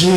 ṣe.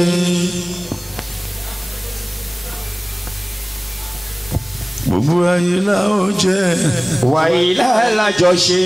gbogbo ayé la ó jẹ. wàyílá lájọṣe.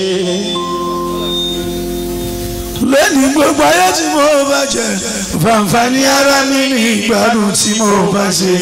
lẹ́ni gbogbo ayé tí mo bá jẹ fàǹfààní ara mi ní ìgbádùn tí mo bá ṣe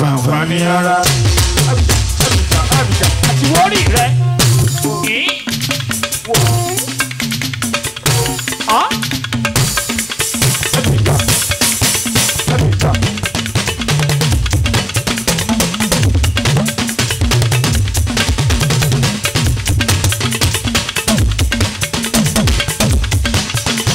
fàǹfààní ara. àti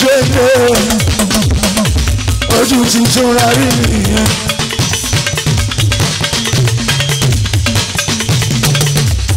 ṣe dé ojú ti túnra rí nìyẹn.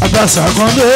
àbàṣà kan dé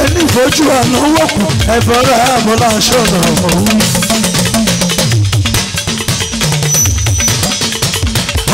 ẹni fojú àná wọ̀kù ẹ̀bọ̀rẹ̀ àbọ̀là ṣọ̀nà ọ̀hún.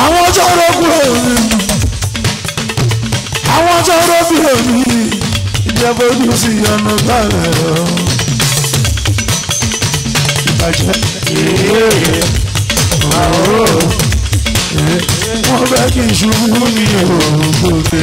àwọn tó rọ́gùn òní àwọn tó rọ́bì òní ìjẹ́bú ojú sí ọ̀nà balẹ̀ ọ̀. Ìbàjẹ́ èèyàn àwọn wọ́n fẹ́ kí n ṣubú ní òkòkè.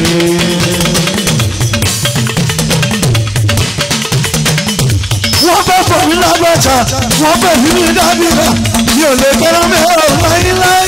wọ́n fẹ́ fọ̀ mí lágbàtà wọ́n fẹ́ fi mí dábìlà mi ò lè gbọ́dọ̀ mi ò láíláí.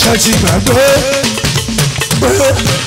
ṣe ti gbàgbé pé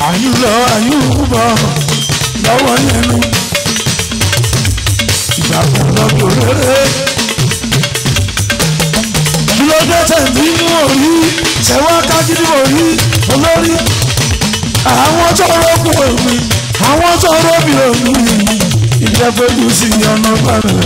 àyùn lọ àyùn bọ̀ lọ́wọ́ yẹnu ìgbàgbọ́ lọ́dọ̀ rere kí ló dé tẹ̀ nínú orí tẹ̀wá kájídí orí olórí àwọn tó rọ́pò omi àwọn tó rọ́bì omi ìjẹ́fojú sí ọ̀nà bàrẹ̀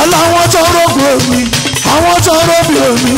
aláwọn tó rọ́pò omi àwọn tó rọ́bì omi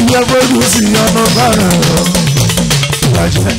ìjẹ́fojú sí ọ̀nà bàrẹ̀ ìbàjẹ́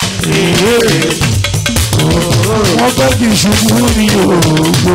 wọ́n fẹ́ kí ṣubú ní ògbó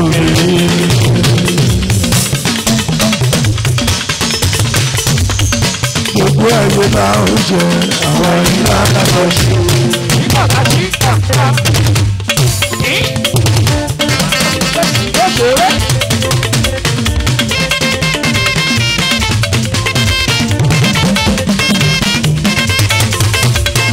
gbogbo ayé la ó jẹ àwọn alájọ ṣe. nígbà tá a ti ń kì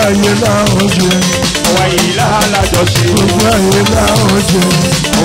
gbogbo ayé la ó jẹ wàyílá lájọṣe. gbogbo ayé la ó jẹ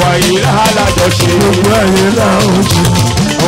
wàyílá lájọṣe. gbogbo ayé la ó jẹ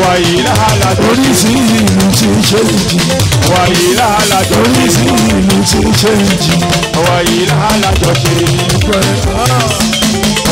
wàyílá lájọṣe. oríṣi ìlú ti ṣe ìjì wàyílá lájọṣe. oríṣi ìlú ti ṣe ìjì. wàyílá lájọṣe.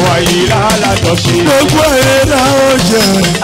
wàyílá lájọṣe. gbogbo ayé la ó jẹ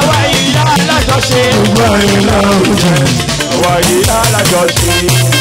wàyílá lájọṣe. gbogbo ayé la ó jẹ. wàyílá lájọṣe. nígbà tá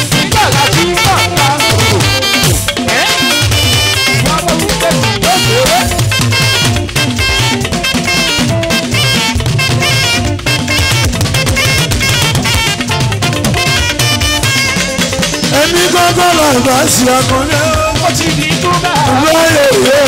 gbọ́dọ̀ lọ bá sí ọkùnrin ó ti di túbà. láyé yé.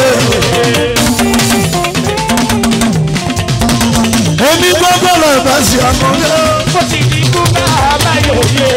èmi gbọ́dọ̀ lọ bá sí ọkùnrin ó ti di túbà báyọ̀ yé.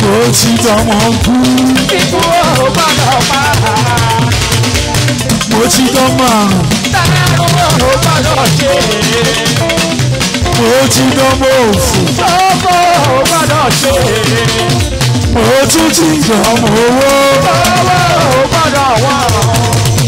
mo ti tọmọ kú ikú ò gbọ́dọ̀ pa. mo ti tọmọ àrùn dáná ò gbọ́dọ̀ ṣe. Mo ti tọmọ òfò sọ́kò ò gbọ́dọ̀ ṣe. mo tún ti tọmọ owó owó ò gbọ́dọ̀ wọ́n.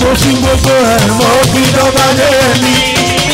mo fi gbogbo ẹ̀ mọ́ bí dọ́gba lé mi.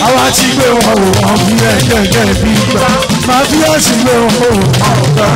àwa ti gbé wọn wò wọn bí ẹgbẹ́gbẹ́ bí gbà máa fi ẹ̀sìn gbé wọn wò wọn gbà.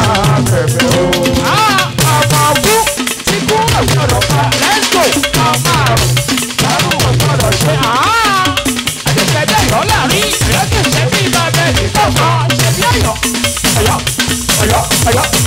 ọmọ ọkú ikú ò gbọ́dọ̀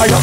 àyà.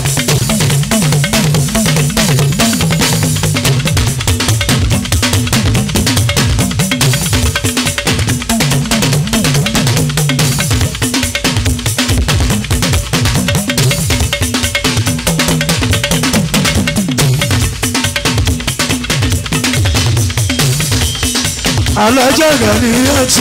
alájà Gani Adams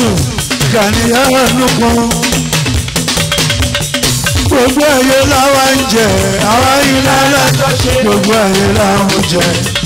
Gani Adams gbogbo ẹyẹ làwa ń jẹ àwa yìí lálẹ́ gbogbo ẹyẹ làwa ń jẹ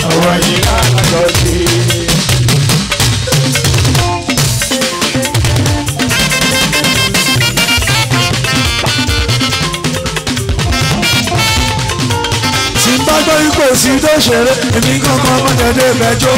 àwa yìí lálẹ́. tí n bá gbọ́ ipò sí tó ṣeré èmi kankan mọ́tẹ́dẹ́ bẹ́jọ́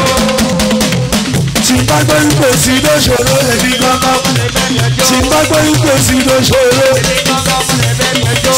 tí n bá gbọ́ ipò sí ṣeré èmi kankan tí n bá gbọ́ ipò sí tó ṣeré tí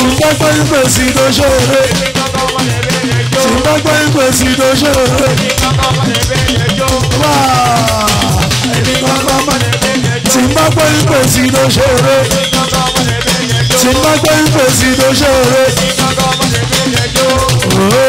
n bá gbọ́ ipò sí tó ṣeré tí n bá gbọ́ ipò sí wá èmi kankan tí n bá gbọ́ ipò sí tó ṣeré tí n bá gbọ́ ipò sí. Oh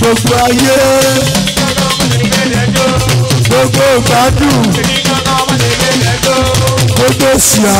gbogbo ayé gbogbo gbádùn. Gbogbo síá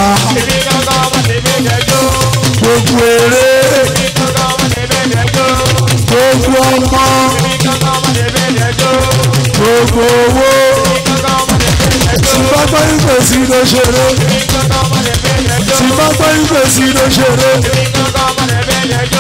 gbogbo eré. Gbogbo ọmọ. Gbogbo owó. Tí bá gbọ́ ìgbè sí ló ṣeré tí bá gbọ́ ìgbè sí ló ṣeré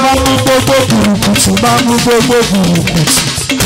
máa mú gbogbo burúkutu máa mú gbogbo burúkutu. tí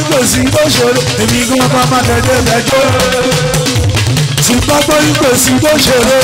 ìgbè sí ló ṣeré èmi gan bá má tẹ̀lé lẹ́jọ́ bá gbọ́ ìgbè sí ló ṣeré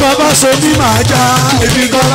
bàbá so mi máa já èmi gan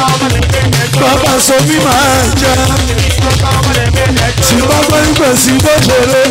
bàbá so mi máa já bá gbọ́ ìgbè sí ló ṣeré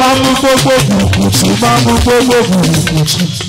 máa mú gbogbo bùkùtù máa mú gbogbo bùkùtù.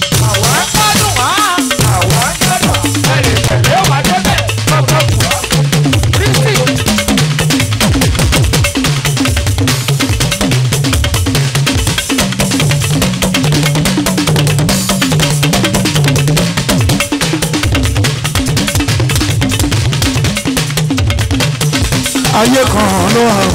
Ayé kan ló ó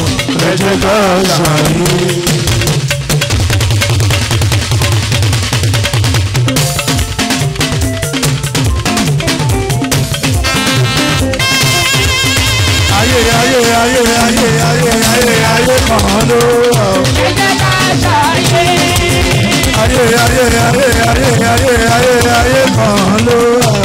ẹ̀jẹ̀ ká ṣàyè.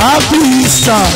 happy easter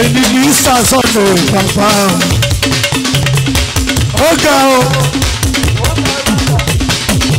èyí ní easter sunday bàbá. Ó ga o.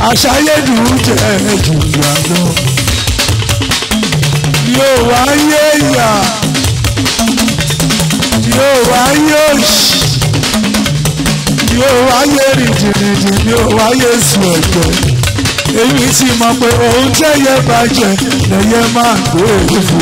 Àṣàyẹ̀dùn jẹ́ jù yà lọ yóò wáyé yà yóò wáyé òṣì. Yóò wáyé rìndìrìndì. Yóò wáyé sùn ẹ̀jẹ̀ èyí sì mọ̀ pé òun tẹ́yẹ bàjẹ́ lẹ́yẹ máa gbé òfò.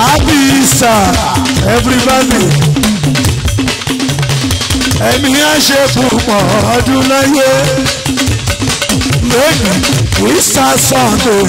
happy easter everybody. Ẹ̀mí á ṣe púpọ̀ ọdún láyé. Lónìí easter sunday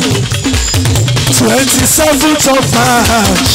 twenty seventh of march.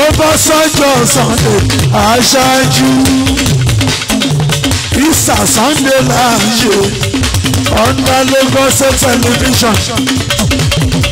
Ó bọ́ sọ́jọ́ sunday aṣáájú. Isa sunday ṣe ọ̀nà lagos television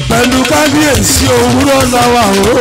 pẹ̀lú kábíyèsí òwúrọ̀ làwà o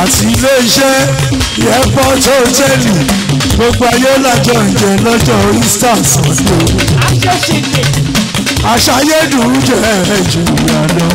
àti iléeṣẹ́ airport hotel gbogbo ayé làjọ ìjẹ lọ́jọ́ easter sunday àṣàyédùn jẹ ẹ̀jẹ̀ ìyàlọ́.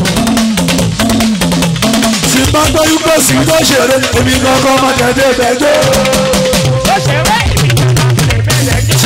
tí bá gbọ́ yúgbọ́ sí tó ṣeré èmi gangan máa tẹ̀lé ìbẹ́jọ́.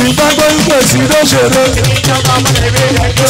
Tí bá gbọ́ yúgbọ́ sí tó ṣeré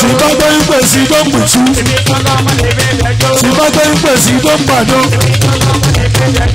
tí bá gbọ́ yúgbọ́ sí pìtú Ìjọba ìbẹ̀rẹ̀ jù. tí bá gbọ́ yúgbọ́ sí tó pàdó.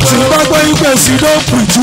Tí bá gbọ́ yúgbọ́ sí tó pìtú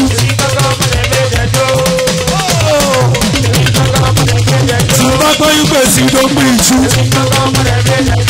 tí bá gbọ́ yúgbọ́ sí tó pìtú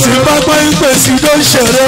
tí bá gbọ́ yúgbọ́ sí tó ṣeré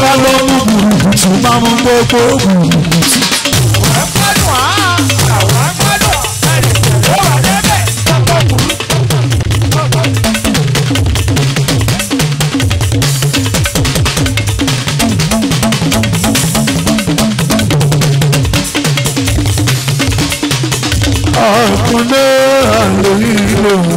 ká ló mú gbùrùgbùtù máa mú gbogbo gbùrùgbùtù.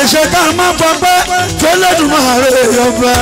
Lè ṣe ká má pọpẹ́ fẹlẹ́dùnmáre ọba.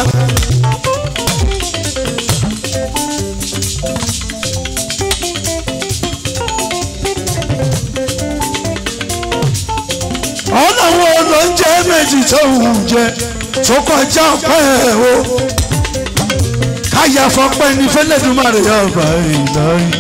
ọlọ́run olóúnjẹ méjì tó ń jẹ tó kọjá ọpẹ́ o káyà fọpẹ́ ní fẹlẹ́dùnmáre ọba ìlọrin.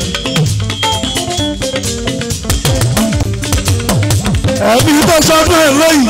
ẹbí tó sọdún ẹ lóyìn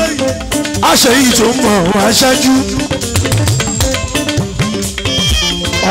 àṣẹ yìí tó mọ̀ wá ṣáájú.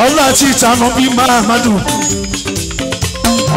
ọlá tí ìtànà bí mahamadu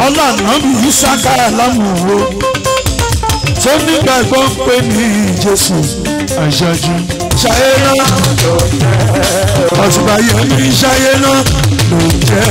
ọlá nàbí isaka alámùwò tó nígbàgbọ́ ń pè ní jésù. Àṣáájú. ṣayé náà. Ọ̀túnbà yẹmi ṣayé náà ló jẹ́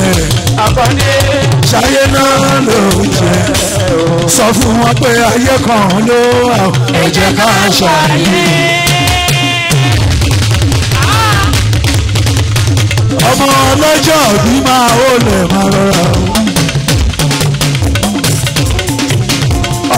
ṣayé náà ló jẹ́. Sọ fún wọn pé ayé kan ló wà. Ẹ jẹ́ ká ṣàyè. ọmọ ọlọ́jọ́ bí máa ó lè máa rọra.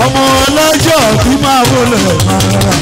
Ọmọ ọlọ́jọ́ bí máa ó lè máa rọra.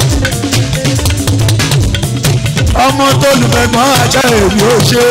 ọmọ tó ajá èmi ò ṣe.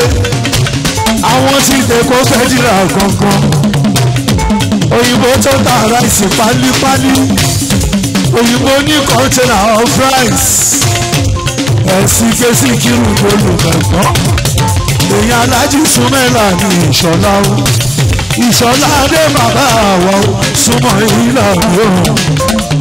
Àwọn tí tèkó fẹ́ dìrà gangan òyìnbó tó ta ráìsì pálípálí. Òyìnbó ní kọ́ńtẹ́nà of rice. Ẹ̀sìn késì kírun olùgbẹ̀gbọ́n èèyàn alájí súnmẹ́là ní ìṣọ̀lá o. Ìṣọ̀lá adé bàbá àwọ̀ súnmọ́ ìlà òun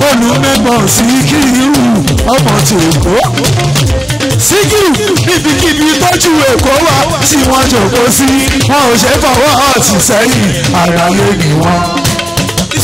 olùmẹ̀gbọ́n sí kírun ọmọ tèkó síkírù níbikíbi tọ́jú èkó wá tí wọ́n jòkó sí. Wọn ò ṣe fọwọ́ ọ̀tí sẹ́yìn ara lé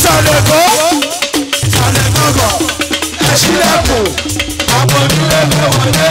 ìsàlẹ̀ gbọ̀ngàn ẹ̀ṣílẹ̀kùn fẹ́ wọlé.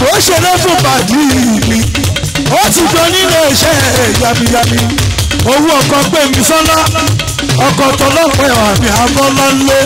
ó ṣeré fún bàdí mi. Ó ti gbọ́ nílé iṣẹ́ yamiyami. Owó ọkọ̀ pé mi sọ́lá. Ọkọ̀ tọlọ́pẹ́ àmì abọ́lọ́lé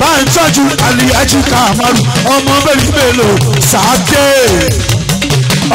bá ń tọ́jú àlìyájú kàmárù ọmọ mẹ́rin mélòó sàáké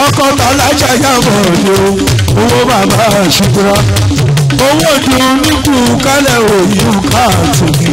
ọkọ̀ tàlájà yàgò ni o. Owó bàbá ṣùgbọ́n owó dùn nígbù kálẹ̀ òyìn káàtìkì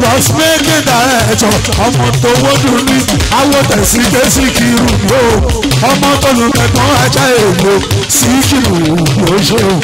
bọ́sùmẹ́kì dàrẹ́tọ̀ ọmọ tó wọ́dún ní awọ́tẹ̀ sí kẹ́sì kìrù yó ọmọ tó lù mẹ́gbọ́n ajá èlò sí kìrù yóò ṣe o.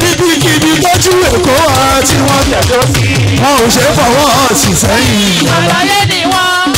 Níbikíbi tọ́jú èkó àti wọn tẹ̀dọ́ sí wọn ò ṣe fọwọ́ sí sẹ́yìn. Àlàyé ni wọ́n.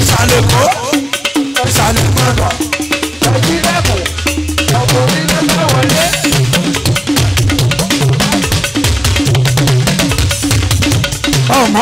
ìsàlẹ̀ kó ìsàlẹ̀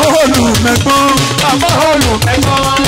ọmọ olùmẹ̀gbọ́n. Ọmọ olùmẹ̀gbọ́n.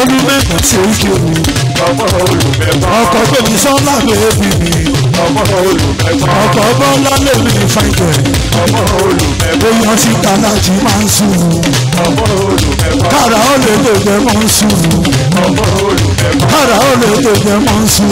olùmẹ̀gbọ́n ó kí omi ọmọ olùmẹ̀gbọ́n. Ọkọ̀ gbèmí sọ́lá bèbí mi ọmọ olùmẹ̀gbọ́n. Ọkọ̀ bọ́lá lèmi fàìtẹ̀ ọmọ olùmẹ̀gbọ́n. Èèyàn ti tàlájì máa ń sùn. Ọmọ olùmẹ̀gbọ́n. Kára ó lè lè jẹ́ mọ́ ń sùn. Ọmọ olùmẹ̀gbọ́n olè tó jẹ mọ́ sùn.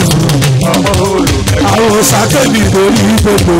Àwọn sàkébì lórí gbogbo.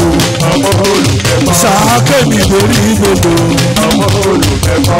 Sàkébì lórí gbogbo.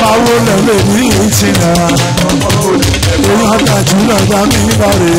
Báwo lẹ́lẹ̀ ní ìtìlẹ̀ ọmọ olùmẹ̀gbọ́ èèyàn dájú lọ́jà mi lọ́rẹ̀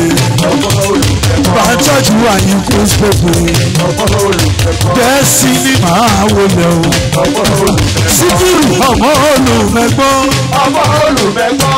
ọmọ olùmẹ̀gbọ́ bá ń tọ́jú àyíkú gbogbo ọmọ olùmẹ̀gbọ́ bẹ́ẹ̀ sí ni màá wọlé o. Síkírù ọmọ olùmẹ̀gbọ́n ọmọ olùmẹ̀gbọ́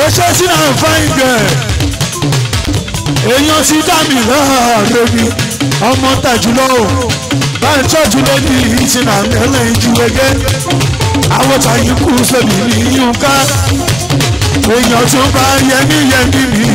ó ṣe sí fáìn gẹ̀ èèyàn ti dá mi láàárọ̀ mi ọmọ tàjùlọ o. Bá ń tọ́jú lórí ìtìnà mẹ́lẹ̀ ìjúwẹ́gẹ́ àwọn tàyín kú sóbì ní yúnká èèyàn tó bá yẹmí yẹmí mi.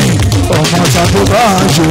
Ọmọ tàbí bá a jò.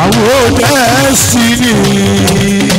Àwọn dẹ́ẹ̀sì ni. Ah,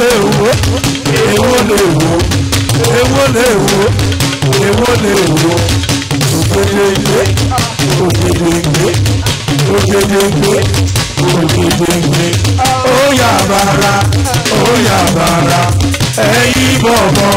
lè wo èwo lè wo èwo lè wo èwo lè wo ògèdèǹgbé ògèdèǹgbé ògèdèǹgbé ògèdèǹgbé ó yà bàrà ó yà bàrà. Ẹ̀yin bọ̀bọ̀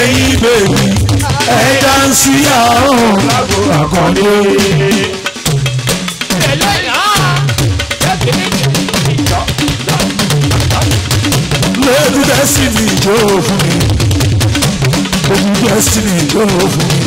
ẹ̀yin bèbí ẹ̀dá ń sí àrùn lójú destiny jó fún mi. Lójú destiny jó fún mi.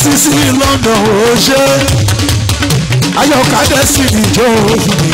Sisi london ó ṣe. Ayọ̀ká destiny jó fún mi.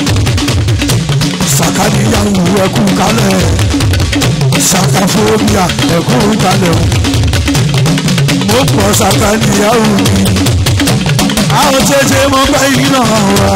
Sàkàníyàwó ẹkú kalẹ̀. Sàkàfóbíà ẹkú kalẹ̀. O mo pọ̀ sàkàníyàwó mi. Àwọn tètè mọ́ báyìí náà wá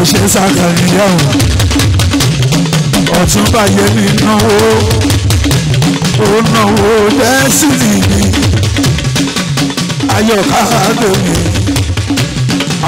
ó ṣe sàkàníyàwó ọ̀túnba yẹmi náwó ó náwó dẹ́sìnì mi. Ayọ̀ká lómi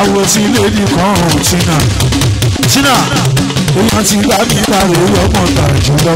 àwọn tí lèdi kan tìǹà tìǹà èèyàn ti gbá mi láre ọmọ tà jùlọ.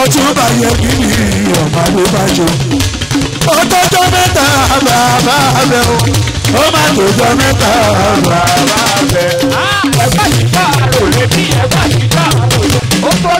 Ọ̀túnba yẹmi ni ọ̀ma ló bá jọ ó tọ́jọ́ mẹ́ta bàbá bẹ́ o. Ó má tọ́jọ́ mẹ́ta bàbá o. ah ẹgbẹ́ yìí bá àrò lé bí ẹgbẹ́ yìí. bá ó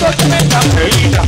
tó tó mẹ́ta ẹ̀yìn dà.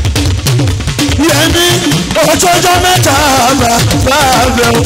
yẹmi ọjọ́jọ́ mẹ́ta bàbá bẹ́ o.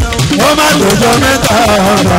Ó má tọ́jọ́ mẹ́ta bàbá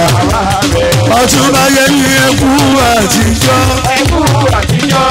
ọtúnba yẹmi ẹkú àtijọ́. Ẹkú àtijọ́.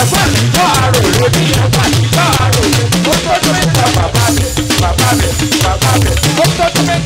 Ẹgbẹ́ yìí bá àrò lé bí ẹgbẹ́ yìí bá àrò lé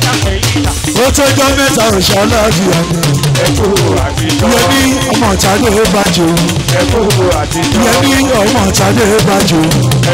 ó tó mẹ́ta bẹ̀ ó tó tó mẹ́ta ẹ̀yìn dà. ó tọ́jọ́ àná ẹkú àtijọ́ yẹmi ọmọ tàdé bàjẹ́ ẹkú àtijọ́ yẹmi ọmọ tàdé bàjẹ́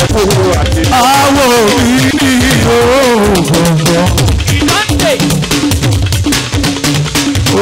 ẹkú àtijọ́ àwọn òbí ní òògùn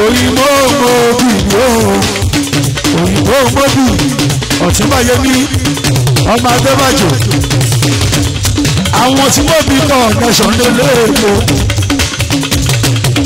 òyìnbó mọ́bì ni ó òyìnbó mọ́bì ọ̀túnba yẹmi ọmọ adébàjò. Àwọn tí mọ́bì connection lélẹ̀ èkó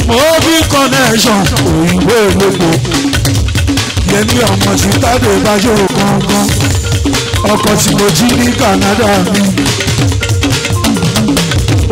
mọ́bì connection òyìnbó èlòpọ̀ yẹmi ọmọ tí tádé bàjò gangan. Ọkọ̀ tí mo jí ní Canada mi.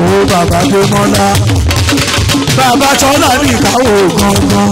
Ó bàbá dé mọ́lá. Bàbá tọ́lá ní ìkáwó gangan.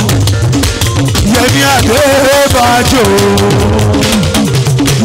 Yẹmi àdébàjò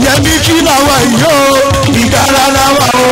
yẹmi kí làwa yìí ó ìdára làwa ó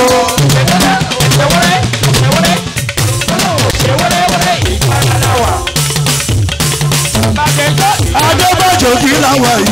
àdébàjò kí làwa yìí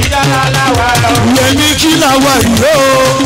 ìdáraláwa yẹmi kí làwa yìí ó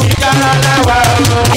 ìdáraláwa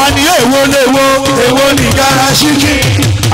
àní èwo léwo èwo ní ìdára ṣíkì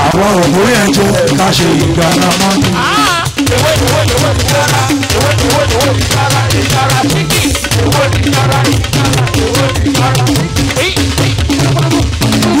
àwọn òbó yẹn jẹ ká ṣe ìdára mọ́ni. ìwé ìwé ìwé ìdára ìwé ìwé ìwé ìdára ìdára síkì ìwé ìdára ìdára ìwé ìdára síkì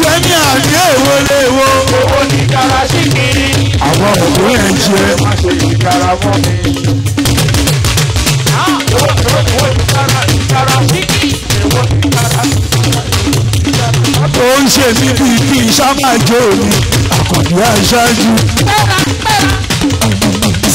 yẹmi àní èwo léwo ìwé ìdára síkì àwọn òbó yẹn jẹ má ṣe ìkara mọ́. mi ìwé ìwé ìwé ìdára ìdára síkì ìwé ìdára ó ń ṣe mí bíi kí n ṣámájó mi àkàndé aṣáájú.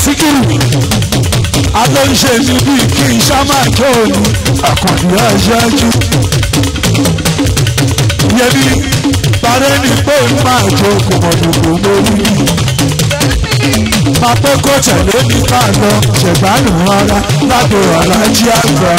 Síkírù. Adó ń ṣe mí bíi kí n ṣámájó mi àkàndé aṣáájú. Yẹbi parẹ́ ní pé máa jó kòmọ̀dùkú lórí. máa kó tẹ̀lé ní ká lọ ṣẹ̀gbánù ara lágbo alájí àgbà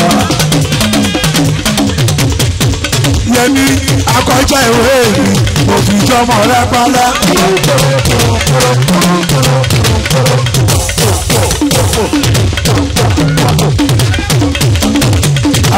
yẹmi akọjá ìwé mi òfìjọmọ rẹ pálá.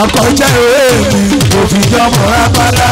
akọjá ìwé mi òfìjọmọ rẹ pálá.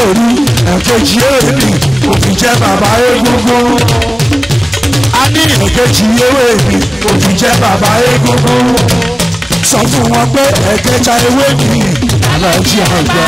orí ẹ̀kejì èmi òfìjẹ́ bàbá egúngún. a ní ẹ̀kejì ewé mi òfìjẹ́ bàbá egúngún sọ fún wọn pé ẹ̀kẹta ewé mi alájí àgbà.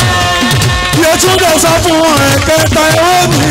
Yẹtúndé sọ fún wọn ẹ̀kẹta ewé mi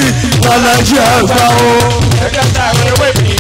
alájí àgbà o. ẹ̀kẹta ewé mi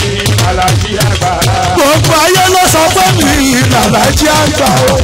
alájí àgbà. Gbogbo ayé ló sọ pé mi alájí àgbà o.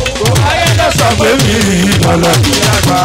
ayé ló sọ pé mi alájí àgbà.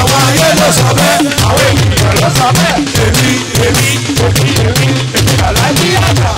Àwọn ayé ló sọ bẹ́ẹ̀. àwọn ènìyàn ló sọ bẹ́ẹ̀. èmi èmi èmi èmi èmi alájí àgbà.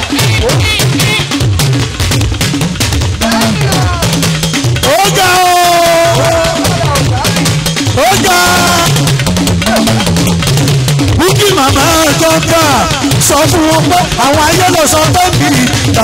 Sọ fún wọn pé àwọn ayé ló sọ pé mi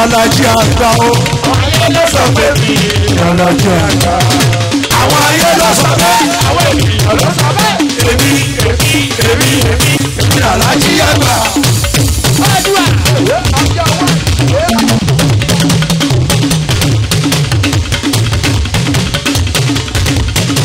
alájí àgbà o. ayé ló sọ pé mi Alájí àgbà. Àwọn ayé ló sọ bẹ́ẹ̀. àwọn ènìyàn ló sọ bẹ́ẹ̀. èmi èmi èmi èmi èmi alájí àgbà.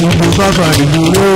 ìlú bàbá ìlú ló.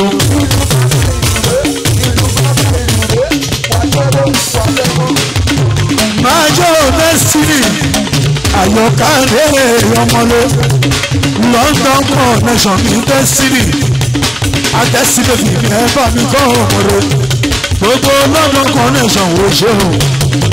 máa jọ destiny àyọkálẹ̀ ọmọlé london connection ní destiny àtẹ̀sílẹ̀ fìdí ẹ̀ bá mi kọ́ ọmọlé gbogbo london connection wo ṣe o?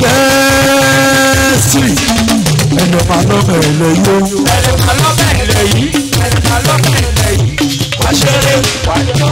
Destiny. Ẹnu máa lọ bẹ̀rẹ̀ lẹ́yìn. O. ẹnìkan lọ́bẹ̀ ilẹ̀ yìí ẹnìkan lọ́bẹ̀ ilẹ̀ yìí wá ṣeré wá jọ.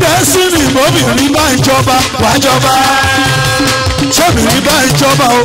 destiny bóbìnrin bá ń jọba jọba sóbìnrin bá ń jọba o.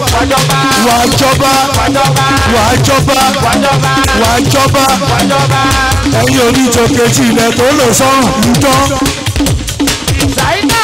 Wà jọba. Wájọba wà jọba. Wájọba wà jọba. Wájọba. ẹ̀yin tí ilẹ̀ tó lò sọ́run ń ṣáínà.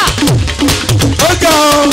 Ó ga o.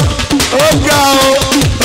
Ó ga o.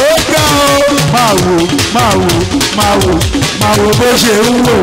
Ó ga o. máa wò máa wò máa wò máa wò bó ṣe ń wò.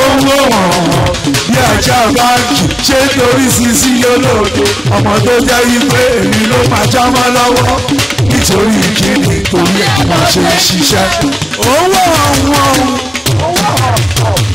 Ó ń wò wọ̀n bí ajá báńkì ṣé torí sisi olóògbé ọmọ tó jẹ́ wípé èmi ló máa já mọ́ lọ́wọ́ nítorí kíni torí àwọn ṣe ń ṣiṣẹ́. ó ń wò wọ̀n wọ̀n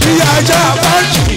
bí ajá báńkì.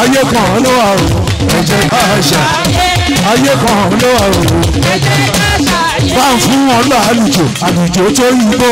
ayé kan ló wà o ẹ̀jẹ̀ ká ṣá ayé kan ló wà o ẹ̀jẹ̀ ká ṣàyè. bá ń fún wọn lálùjò àlùjò tó yí bóbó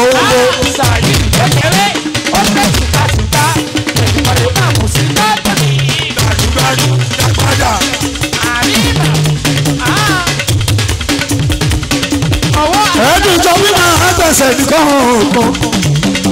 bí máa gbẹ̀sẹ̀ nìkan ọ̀gbọ́n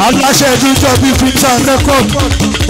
aláṣẹ ìdíjọ bí and record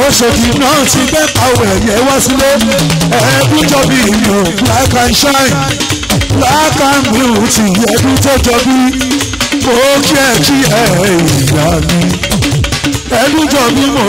oṣòdì náà ti gbé pàwọ̀ ẹ̀yẹ wá sílé. Ẹ̀ẹ́dùn jọ bí ìlú black and shine. Black and beauty ẹ̀ẹ́dùn tó jọ bí mo kí ẹ kí ẹ ìyá mi. Ẹ̀ẹ́dùn jọ bí mo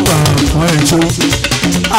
gbà fún ẹ̀jọ́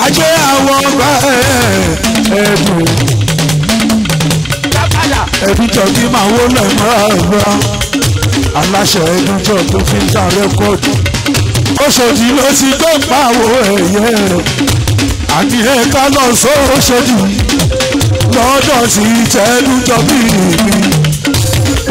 ajé àwọn ọgbà ẹ̀ẹ́dùn dápadà ẹbí jọ̀bí máa wó lẹ́mọ́ ẹ̀rọ aláṣẹ ẹdún jọ tó fi ń ta rẹ́kọ̀dù Òṣòdì ló ti gbé pàwọ́ ẹ̀yẹ. Àní ẹ̀ka lọ sóṣòdì lọ́dọ̀ sí tẹ́lú jọ̀bí mi.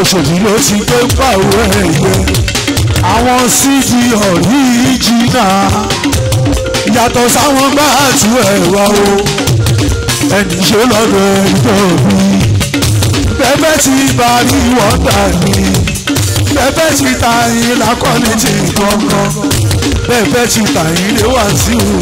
Òṣòdì ló ti gbé pàwọ́ ẹ̀yẹ. Àwọn cd ọ̀rí jìnnà yàtọ̀ sáwọn bá tu ẹ̀rọ o. Ẹnì ṣe lọ́dọ̀ ẹ̀dọ̀ mi. Bẹ́ẹ̀ tí bari wọ́ndà ni bẹ́ẹ̀ tí ta yín lakọ́ni ti gbọ̀ngàn. Bẹ́ẹ̀ tí ta yín lé wá sí omi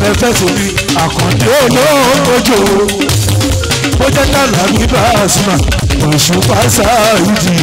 bẹ́ẹ̀ tó ní àkàndé olóògbòjò bó jẹ́ kàlà ní oṣù pàṣà ìdì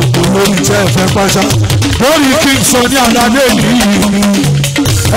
òkú lórí tẹ́ ẹ fẹ́ pàṣà. Lórí king sunny aládé yìí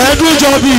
ẹdúnjọ bíi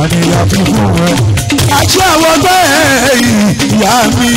àníyàn fífún rẹ. Àti àwọn bẹ́ẹ̀ ìyá mi.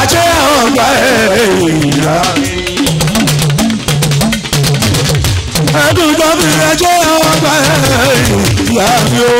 Àti àwọn bẹ́ẹ̀ ìyá mi. Ẹdùn tó fi ẹjọ́ ọgbà ẹ̀ ìyá mi o.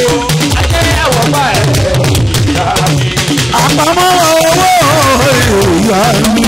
ayé ẹ̀wọ̀n bá ẹ̀ àpamọ́ owó ìyá mi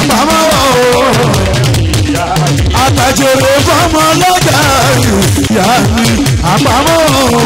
àpamọ́ owó àtàjèrè fọmọ lọ́jà ìyá mi àpamọ́ owó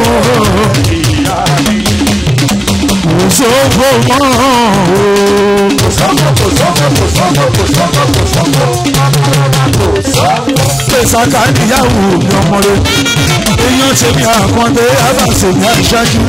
kò sófo mọ́ o. kò sọ́kò kò sọ́kò kò sọ́kò kò sọ́kò kò sọ́kò kò sọ́kò. Pèsàkà níyàwó mi ọmọ rẹ èèyàn tèmi àkàndé abàṣèmí aṣáájú.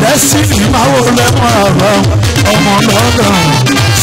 Destiny máwo lẹ́mọ̀ àbá ọmọ london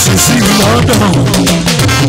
sisi london.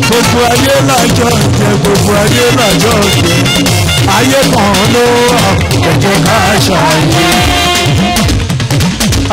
Gbogbo ayé làjọ jẹ gbogbo ayé làjọ jẹ. Ayé kan ló wà ẹ̀jẹ̀ ká ṣàyè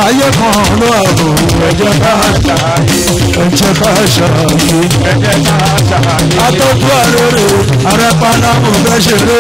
ayé kan ló ó ẹ̀jẹ̀ ká ṣàyè. Ẹ̀jẹ̀ ká ṣàyè. Ẹ̀jẹ̀ ká ṣàyè. atọ́jú àrèrè arẹ́pàdà kò fẹ́ ṣeré.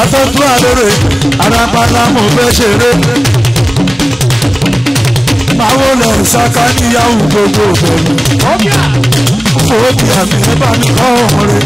àtọ́jú àrèrè arẹ́pàdà kò fẹ́ ṣeré. Máwo lọ ṣáká níyàwó gbogbo bẹ̀rù. Fòókì àmì ẹ̀ bá mi kọ́ ọ̀rẹ́.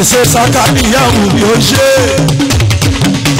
Ìṣe ṣáká níyàwó mi ò ṣe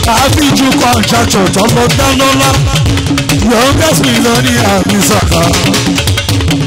é àfíjú kọ́ńtàtọ̀ tọ́lọ dánlọ́lá youngest millionaire àmì sàkà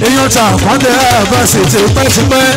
èèyàn ta àkọ́ndé àbá ṣètè pẹ́tipẹ́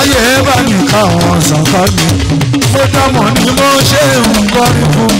ayé ẹ bá mi àwọn sàkà mi mo dámọ̀ ni mo ṣe ń kọrin fún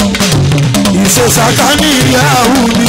ìṣe sàkà ní ìyàwó mi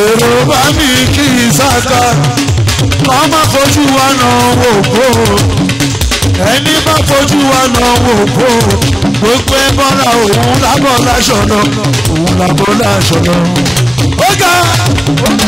èrò bá mi kí sàkà kọ́ má fojú wa náà wò kó ẹni bá fojú wa lọ wò kó gbogbo ẹ bọ́ra òun lábọ̀ láṣọ lọ òun lábọ̀ láṣọ lọ. ó ga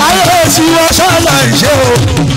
ayé tí wọ́n ṣàlàyé o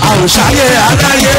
àwòṣàyè aláyé.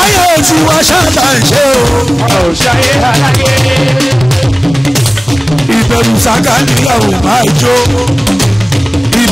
ayé tí wọ́n ṣàlàyé o Òṣàyé aláyé. ìbẹ̀rù sàkà máa jó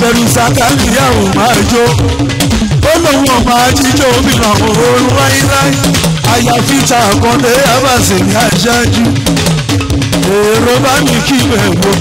ṣẹ̀rù sàkálì yàwó máa jó. Ó lóun ọmọ ajíjó mìíràn òórùn wáyé láyé àyàfi ta àkọ́ndé abàṣẹ ní aṣáájú èrò bá mi kí mẹ́wọ́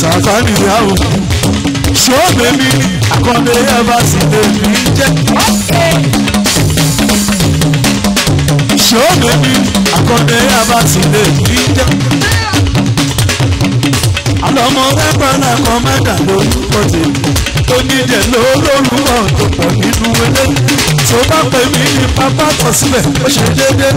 sàkálì yàwó ṣó bèmí àkọ́ndé abàṣẹ èmi jẹ́. Ṣó bèmí àkọ́ndé abàṣẹ èmi jẹ́ àlọ́mọ rẹ́pà náà kọ́ mẹ́ta lórúkọ tèmi. Onídẹ̀ lórúkọ tó pọ̀ nínú ilé. Tó bá pè mí ní pápá kọ sílẹ̀ ó ṣe déédé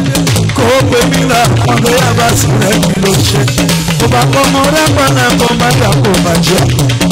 kó o pè mí là ọ̀dọ́ yà bá sílẹ̀ kí ló ṣe? Tó bá kọ́ ọmọ rẹ́pà náà kọ́ mẹ́ta kó bàjẹ́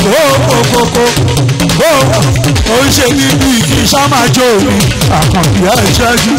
kó o kó kókó kó o ń ṣe níbi kí sámájó mi àkànbí àṣáájú.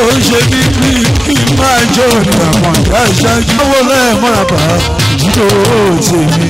Ó ṣe ní bí kí n máa jó ní àwọn ìyá ìṣáájú. owó lẹ́ẹ̀mọ́ra bá owó tèmi.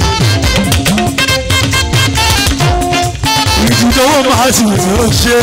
ìdílé owó máa sì wù ó ṣe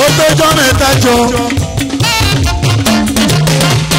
ó tọ́jọ́ mẹ́ta jọ.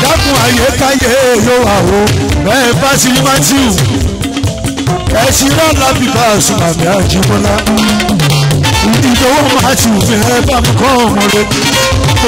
dákun àyíkáyé yóò wà o bẹ́ẹ̀ bá ti ní matthew ẹ̀sìn rọ́ọ̀lá bíbá àsùnmàmì àjíbọ́lá ìdíjọwọ́ máa ti fẹ́ bá mi kọ́ ọmọ rẹ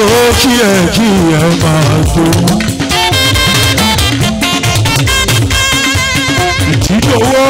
ó kí ẹ kí ẹ máa tó. ìdíjọwọ́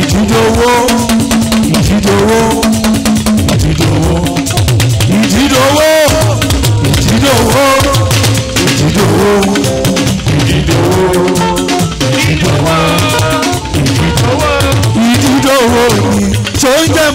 ìdíjọwọ́ ìdíjọwọ́ ìdíjọwọ́ ìdíjọwọ́ ìdíjọwọ́ ìdíjọwọ́ ìdíjọwọ́ ìdíjọwọ́ mi tó ń jẹ́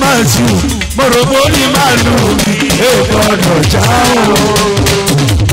mo rò mo ní màlúù mi èèkọ̀ ọ̀dọ̀ já o.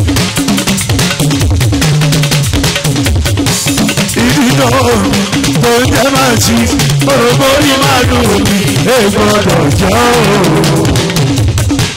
ìdíná tó ń jẹ́ máa ṣí mo rò mo ní màlúù mi èèkọ̀ já o.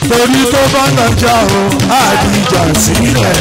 torí tó bá lọ já o àdìjà sílẹ̀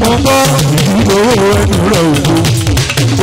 mo bọ́ ìdúró ẹnu rẹ̀ òkú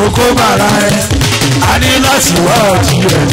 òkú bàrà ẹ a ní láti wá ọtí rẹ̀.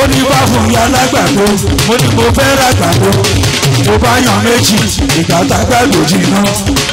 Ó ní wá fún mi alágbàdo. Mo ní mo fẹ́ ràgbàdo mo bá yan méjì ìgbà tágbàdo jìnnà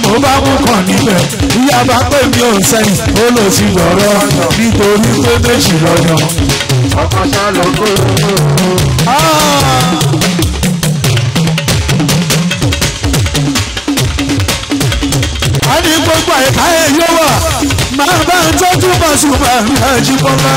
mo bá mú kàn níbẹ̀. Ìyá bá pè mí ò sẹ́yìn. Ó lò sí lọ́rọ́ nítorí pé méjì lọ́yàn. ọkọ sá ló kó tọ́jú Pasuma Àjíbọ́lá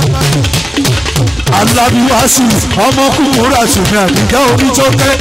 alábíwáṣí ọmọkùnrin àtúnmí àbíká omi tó kẹ́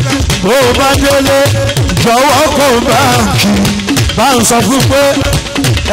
bó o bá délé jọ̀wọ́ kó báńkì bá ń sọ fún pé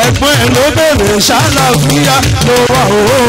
ẹ̀gbọ́n ẹ̀ ló bèrè ṣáláfíà ló wà ó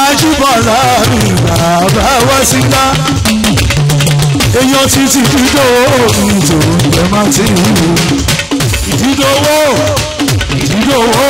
Àjíbọ́lá mi bàbá wá síta èèyàn títí dídò mi tó ẹ má ti wù. Ìdídòwò ìdídòwò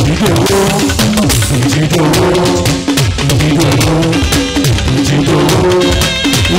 ìdídòwò ìdídòwò ìdídòwò ìdídòwò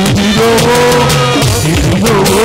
ìdídòwò ìdídòwò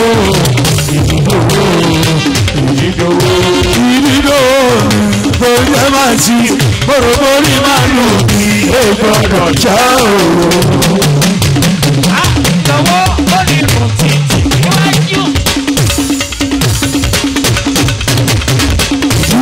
ìdídòwò ìdídòwò ìdídòwò torí ẹ má ti bòròbórí máa lù bí ègbọdọ̀ já òru.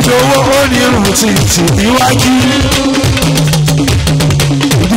Ìdòwò onírun tìǹtì níwájú?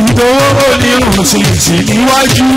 Ìdòwò onírun tìǹtì níwájú.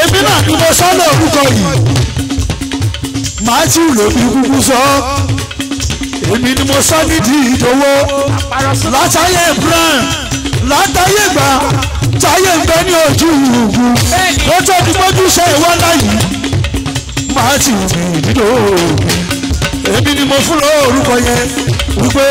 èmi náà ni mo sọ́nà orúkọ yìí. Matthew ló fi kúkú sọ. Èmi ni mo sọ nídìí ìdòwò látàyè brown látàyè gbà táyé ń bẹ ní ojú ìhùhù ó tó ti gbójú ṣe ìwọ́lá yìí matthew ní ìdòwò èmi ni mo fún lọ́wọ́ orúkọ yẹn wípé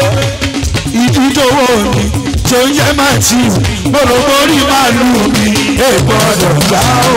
ìdídòwò mi tó ń jẹ́ máa tì í mo lọ mọ orí màálùú mi èèpọ̀ ọ̀dọ̀ gbá o.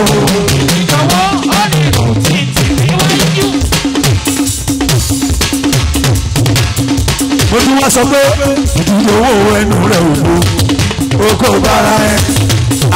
ìjọwọ́ ọ̀nìyàn títí níwájú. mo ti wá sọ pé ìdídòwò ẹnu rẹ̀ ò gbó oko bára ẹ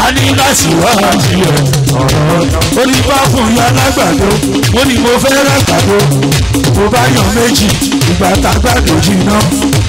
a ní láti wá àjílẹ̀ ó ní bá fún ya lágbàdo ó ní mo fẹ́ lágbàdo mo bá yan méjì ìgbà tágbàdo jìnnà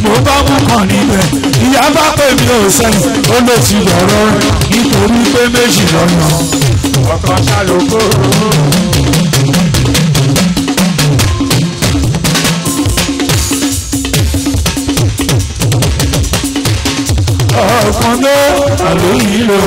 mo bá mú kan níbẹ̀ ìyá bá pè mí ò sẹ́yìn. Ó lè ti lọ́rọ́ nítorí pé méjì lọ́yàn. ọkàn ṣàlùkò. ọ̀kan ló àlóyìn lò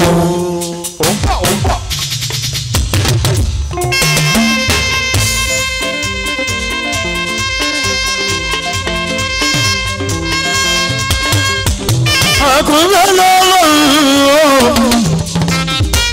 bẹ́ lọ́wọ́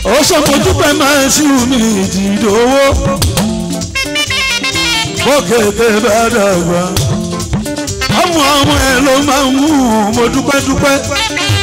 ó ṣòfojú pẹ́ máa ń ṣí mi ìdìdówó bókèké bá dàgbà. Ọmọ ọmọ ẹ ló máa ń wù mo dúpẹ́ dúpẹ́.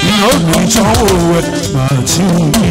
Ìyá òbí sanwó ẹ máa ti wù mí.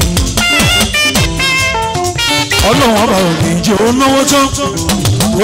ọlọ́run ọba òbí jẹ́ onáwó tán.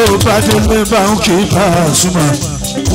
Ó bá délé bá ń kí bá a súnmọ́.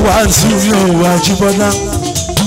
Wá sí ní òwò àjíbọ́lá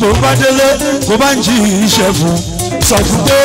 bó bá délé bó bá ń jí iṣẹ́ fún sọ fún pé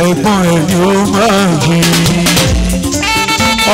ẹ̀gbọ́n ẹ̀ ni ó máa kí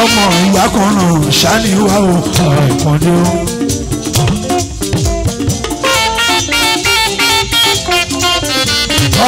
ọmọ ìyá kan náà ṣáníwá o ẹ̀gbọ́n ni ó.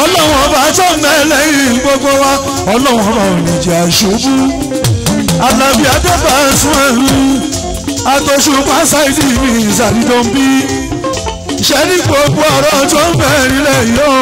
ọlọ́wọ́n ọba tó mẹ́lẹ́yìn gbogbo wa ọlọ́wọ́n ọba ò ní jẹ́ àṣubú alábí adébá sún ẹ̀mí àtọ̀ṣùpá ṣáìdì mi ìsàlìdọ́nbí ṣe ní gbogbo ọ̀rọ̀ tó ń bẹ̀rẹ̀ lẹ̀ yóò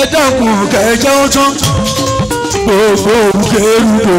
ẹ dákun kẹjọ tán. Gbogbo orúkèrúdò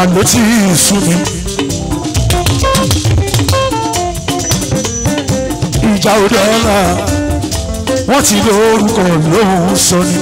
àló tí ì mi. ìjà òde ọ̀la wọ́n ti lo orúkọ lóhùn sọ ni.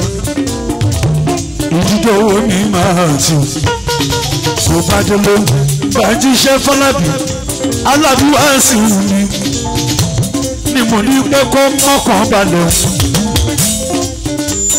Ìdíjọ́ owó mi máa tì. Kó bá délé bàjíṣẹ́ fọlábì alábí mi ni mo ní pé kó mọ́kàn balẹ̀.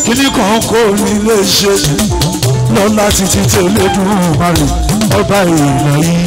Kíní kan kó nílé ṣe lọ́la títí tí Olódùmarè ọba èèyàn yìí.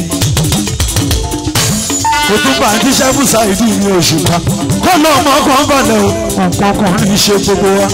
Kò tún bá ń jíṣẹ́ fún Saidi ní Òṣùpá kó lọ́ mọ́kàn balẹ̀ o. Nǹkan kan ní ṣe gbogbo wa.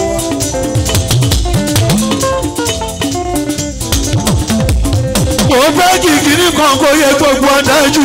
mo fẹ́ kí kíní kan kó yẹ gbogbo adájú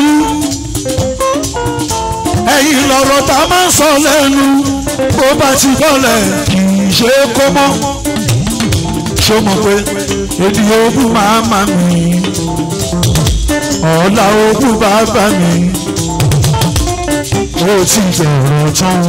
ẹ̀yin lọ̀rọ̀ tá a máa ń sọ lẹ́nu bó bá ti bọ́lẹ̀ kì í ṣe kó mọ́. Ṣó mọ̀ pé èdè ogún ma mi? Ọ̀la ogún bàbá mi. Ó ti bẹ̀rẹ̀ tán.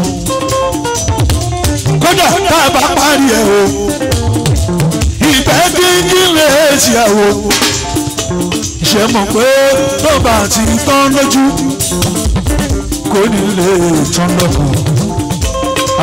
Kódà tá a bá parí ẹ̀ o ìbẹ́ dídí lè ṣe àwò ṣe mọ̀ pé tó bá ti tán lójú kó nílé lọ́kàn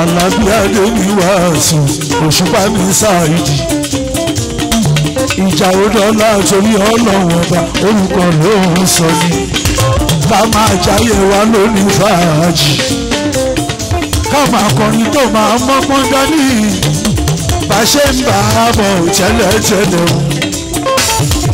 alábíàdé ní wàásù òṣùpá mi ṣáàyìdì ìjà òdọ́là torí ọlọ́run ọba orúkọ ló ń sọ ni. Bá máa jáyé wa lónìí fàájì. Ká máa kọrin tó máa mọ́pọ́n dání bá ṣe ń bá a bọ̀ tẹ́lẹ̀tẹ́lẹ̀.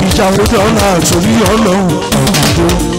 Ìjà òdọ́là torí ọlọ́run ọ̀gbọ̀n.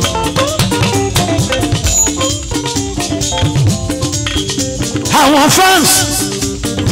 Àwọn fans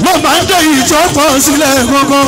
ló máa ń dé ìjọpọ̀ sílẹ̀ gangan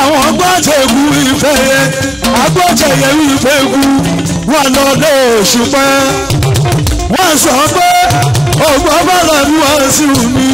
àwọn gbọ́tẹ̀kù ìfẹ́ yẹn agbọ́tẹ̀yẹ ìfẹ́ kú. Wọn lọ lé òṣùpẹ́ wọ́n sọ pé ògbọ́n bọ́lá ni wọ́n sì wù mí.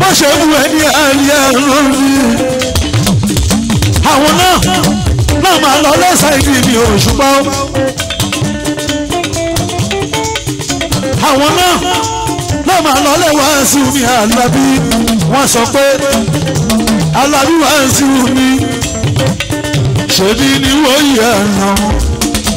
Bó ṣe mú ẹni àlẹ́ lórí. àwọn náà náà máa lọ lẹ́sẹ̀ ìdí òṣùpá àwọn náà náà máa lọ lẹ́wọ̀ sí mi alábí wọ́n sọ pé alábí wà sí mi ṣèbí ni wọ́n yẹ ẹ̀ràn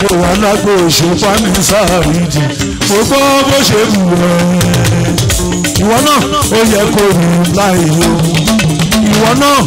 mo wà lágbo òṣùpá ní sáàrídì mo gbọ́ bó ṣe wù ẹ́. Ìwọ náà ó yẹ kó rí láì yó ìwọ náà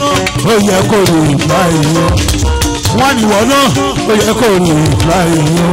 ó yẹ kó rí láì yó wọ́n ìwọ náà ó yẹ kó rí láì yó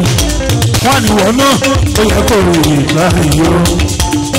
wọ́n ìwọ náà ó yẹ kó rí láì yó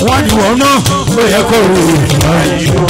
wọ́n ní wọ́n náà ó yẹ kó rò láyé o.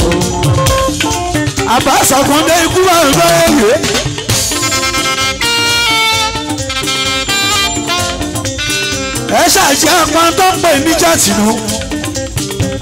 àbá sàkúndé ikú máa ń bẹ́ẹ̀ yé. ẹ ṣàṣì apá tó ń pè ní jàtìnú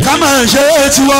ká máa ṣe é tiwa.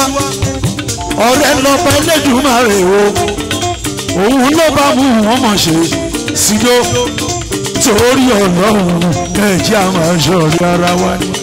Ọ̀rẹ́ lọ́pọ̀ ẹlẹ́dùnmáre o. Òun ló bá mú wọn mọ̀ ṣe sídó torí ọlọ́run ẹ̀jẹ̀ àwọn aṣọ rí ara wa. ni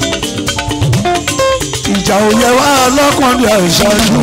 ìjà ò yẹ wá lọ́kàn bí àìṣáájú.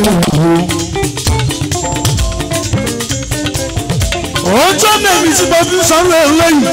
Òun tó mẹ́mi tí mo fi sọ́rọ̀ eléyìí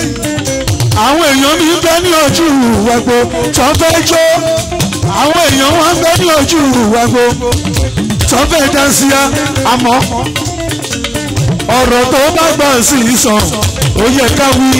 àwọn èèyàn mi bẹ́ ní ojú ìwàgbọ́ tó fẹ́ jó. Àwọn èèyàn wọn bẹ́ ní ojú ìwàgbọ́ tó fẹ́ dá sí á àmọ́ ọ̀rọ̀ tó bá gbà sí sàn ó yẹ ká wí.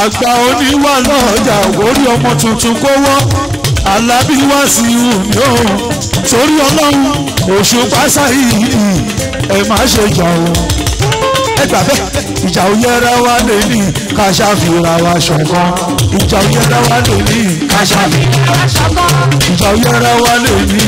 Àgbà oníwà lọ́jà orí ọmọ tuntun kó wọ́ alábí wá sí omi o torí ọlọ́run òṣùpá sáyìí ẹ má ṣe jà o ẹ gbà bẹ́ẹ̀ ìjà ò yẹra wa lè ní ká ṣàfihàn wa ṣọ̀kan ìjà ò yẹra wa lè ní ká ṣàfihàn ìjà ò yẹra wa lè ní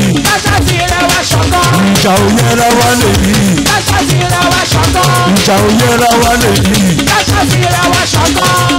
ìjà ò yẹra wa lè ní ìjà ò yẹra wa lè ní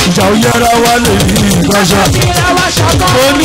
ìjà ò yẹra wa lè ní ká ṣàfihàn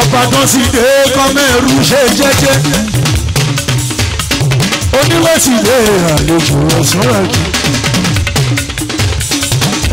ọba tó sì dé kọ́mẹ́rù ṣe jẹ́jẹ́. Oníwèsì lè àlejò ọ̀sán rẹ̀. Jù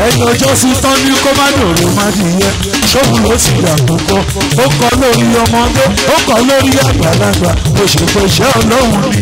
ẹni ọjọ́ sí tán ní kó má dòrò má dìyẹ ṣóun ló sì yàtọ̀ kọ́ ó kọ́ lórí ọmọdé ó kọ́ lórí àgbàlagbà. Iṣẹ́ ọlọ́run ni.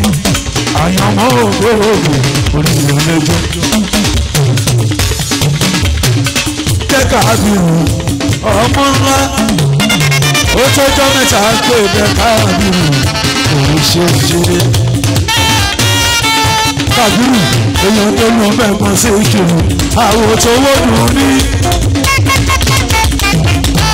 Àyànmọ́ ògbórògbò oníyàn lẹ́jọ́. kẹ́kà bìrù ọmọ ńlá ó tọ́jọ́ mẹ́ta pé kẹ́kà bìrù òun ṣe ṣe kàbírù èèyàn tó lọ mẹ́gbọ́n sí ìkìlù àwọ̀ tó wọ́dùn ní.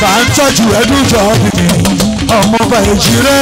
bá ń tọ́jú ẹdún jọ bìbì ọmọọba èjì rẹ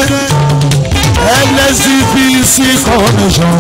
lsdpc coronation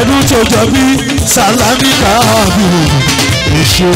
ẹdún tó jọ bí salami kàbírù. Èṣe.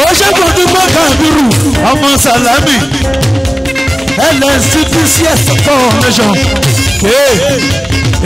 Ó ṣẹ́gun dúpọ̀ kàbírù ọmọ salami lscpcs foundation.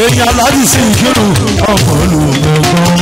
Èyàn aládì sí ìkírù ọmọ olùgbọ̀ngàn.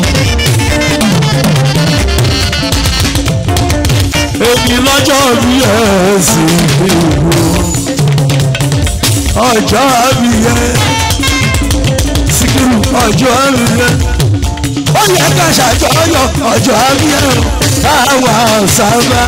èmi lọ́jọ́ bí ẹ̀ sì kéwò ọjọ́ àbí ẹ̀ síkírù ọjọ́ àbí ẹ̀ ó yẹ ká ṣàjọyọ̀ ọjọ́ àbí káwa sábà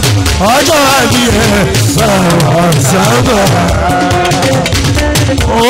ọjọ́ àbí ẹ̀ bàbá sábà.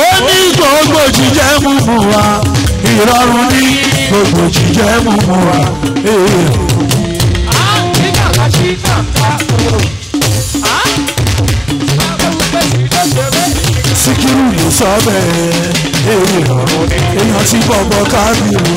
ó ní gbogbo jíjẹ́ múmu wa ìrọ̀rùn ní gbogbo jíjẹ́ múmu wa. síkírù ló sọ bẹ́ẹ̀ èèyàn ti bọ̀bọ̀ kábìrì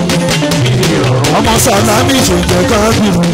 ọmọ sàlámì ṣèjẹ́ kábìrì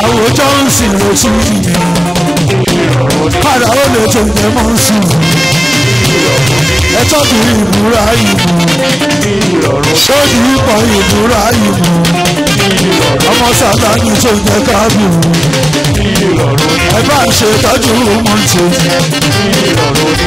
àwòjọ ń sìn ló tún yìí padà ó lè tó jẹ mọ́ sùn ẹ tọ́jú ìbúra ìbò sóòdì ipò ìbúra ìbò ọmọ sàlámì tó jẹ kábìrì ẹ bá ń ṣe tọ́jú mọ́tò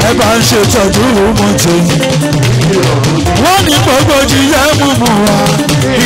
ẹ bá ń ṣe tọ́jú mọ́tò wọ́n ní gbogbo jíjẹ́ mímú wa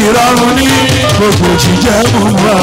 ìrọ̀rùn ní gbogbo jíjẹ́ mímú wa.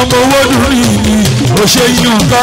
ọmọ owó dùn ní ìní òṣè yún ká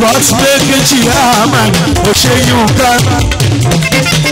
lọ́tìlẹ́ kejì àmà òṣè yún ká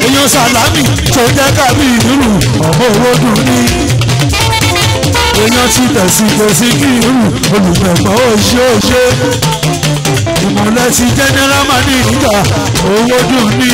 èèyàn sàlámì tó jẹ́ kábí ìlú ọmọ owó dùn ní èèyàn ti tẹ̀sí tẹ̀sí kí irú olùgbẹ̀gbọ́n òṣè òṣè ìmọ̀lẹ́ ti general manager owó dùn ní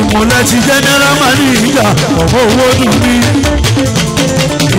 ìmọ̀lẹ́ ti general manager ọmọ owó dùn ní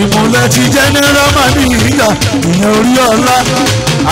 ìmọ̀lẹ́ ti general manager ìyẹn orí ọlá.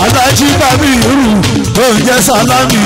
Alájí bàbí irú oúnjẹ sálámì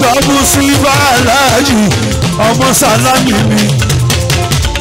dọ́bù sílvà aláàjì ọmọ sálámì mi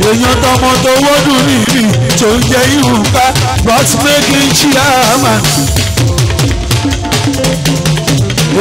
èèyàn tọmọ tó wọ́dún níbi tó ń jẹ ihun ká but making chairman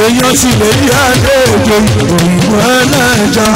èèyàn sì lè rí àlejò òyìnbó ẹlẹ́jọ́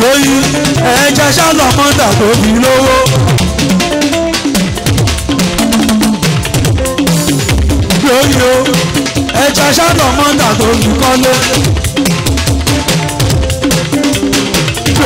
lóyún ẹja ṣàlọ́mọ́dà tó fi lówó. lóyún ẹja ṣàlọ́mọ́dà tó fi kọ́lé.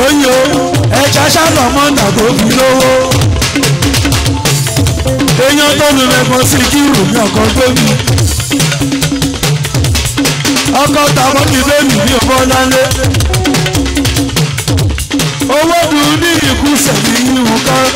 Lóyún o. Ẹja ṣàlọ́mọ́dà tó fi lówó. èèyàn tó lu mẹ́gbọ́n sí kírù ní ọkọ̀ gbẹ́mí. ọkọ̀ tàbọ̀ mi bẹ́ẹ̀mì ní ọmọlálé owó dùn ní ìkúsẹ̀ ní ìhùn kan.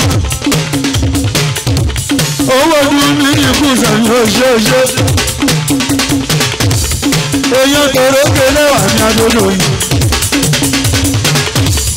Owó dùn ní ìkúsẹ̀ ní oṣooṣo èèyàn kèrèké lẹ́wà ní adodo yìí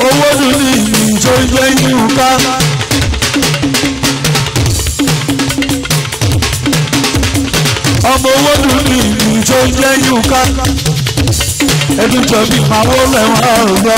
owó dùn ní ń jẹ́ ìhùn kan. ọmọ owó dùn ní ìlú tó ń jẹ́ ìhùn kan ẹbí jọ bí màá wọlé wọn ọ̀rọ̀ lọ.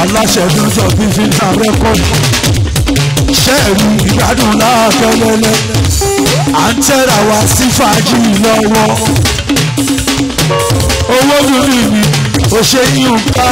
Aláṣẹ dúdú bí fífa rẹ́kọ̀dù ṣẹ́ẹ̀rù ìgbádùn láàfẹ́lẹ́lẹ́ à ń tẹ́ra wa sí fàájì lọ́wọ́. Owó lórí mi ò ṣe yín ká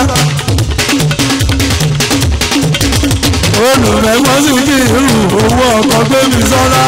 olùrẹ̀wọ́n sì kí irú owó ọkọ̀ gbẹ́mí sọ́lá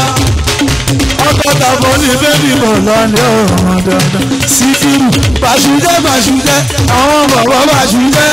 ọkọ̀ tàbọ̀ ní bẹ́ẹ̀ni bọ̀ lọ́lẹ́ ọ̀rọ̀ dandan síkírù bàṣújẹ́ bàṣújẹ́ àwọn bọ̀bọ̀ bàṣújẹ́.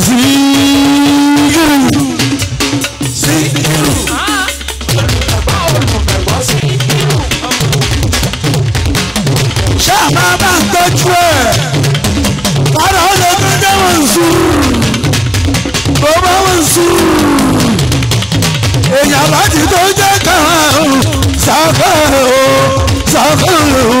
O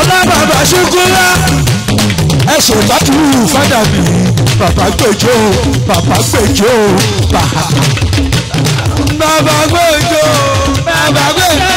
ọlọ́bàbà ṣùkúrẹ́ ẹ ṣètọ́jú fádà mi bàbá gbèjò bàbá gbèjò bàbá gbèjò bàbá gbèjò.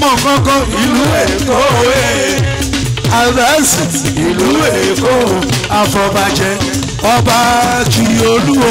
Mọ kankan ìlú Èkó àrẹ́sì ìlú Èkó àfọ̀bàjẹ́ ọba kì í olúwo.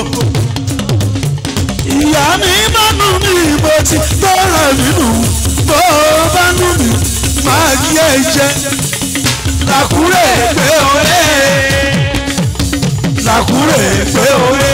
Ìyá mi máa nù mí bó ti tọ́ra nínú bó bá nù mí máa kí ẹ jẹ. Làkúrẹ́ pé òwe làkúrẹ́ pé òwe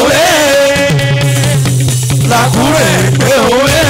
òwe làkúrẹ́ gbé òwe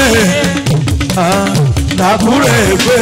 làkúrẹ́ gbé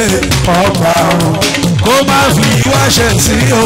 ọba ọ̀run kó má fi wáṣẹ sí o.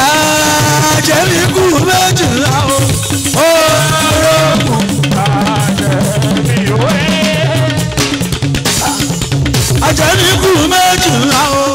Ọ̀yà tọmọ. àjẹmíkù méjìlá o Àjẹmí òwe. àjẹmíkù méjìlá o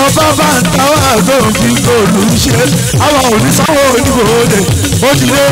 ẹ̀yọ́ bàbá ń táwọn tó ń fi góòlù ṣe àwọn oníṣòwò oníbòde ó ti lé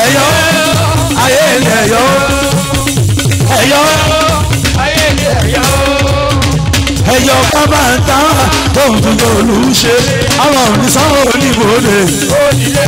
ẹ̀yọ́ ayé ẹ̀yọ́ ẹ̀yọ́ Ayé ni ẹ̀yọ́. ẹ̀yọ́ bàbá ń táwọn tó ń fi góòlù ṣe àwọn oníṣòwò oníbòde Òdìdé.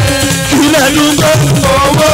ilẹ̀ dúpẹ́ Owó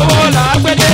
owó làgbédé.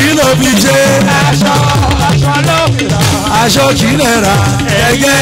kí ló fi jẹ́ Aṣọ aṣọ ló rà. Aṣọ kìlẹ̀ ra ẹ̀gẹ́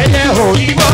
Ẹyẹ òyìnbó.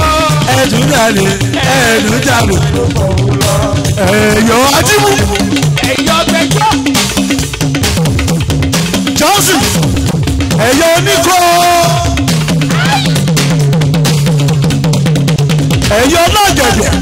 ẹ̀dùn dàlẹ̀ ẹ̀dùn dàlẹ̀ ẹ̀yọ́ ajímú Ẹ̀yọ́ gbẹjọ́. johnson. Ẹ̀yọ́ oníkó ẹ̀yọ́ lọ́gẹ̀dẹ̀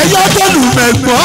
ẹ̀yọ́ tọ́lù mẹ̀gbọ́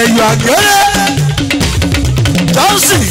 ẹ̀yọ́ àgẹ́rẹ́ johnson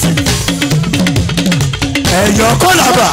ẹ̀yọ́ kọ́làbà.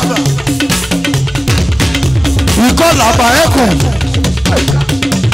Ìkọlàbà ẹkùn.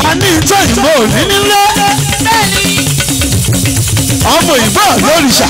A ní ìtọ́ ìbò òní nílé. Ọmọ ìbò lóríṣà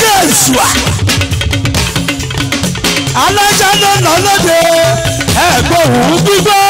yéésù à. Alájà ló lọ lóde ẹ̀gbọ́n òun gbígbọ́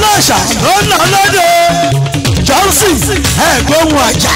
olóòṣà ló lọ lóde johnson ẹ̀gbọ́n àjà.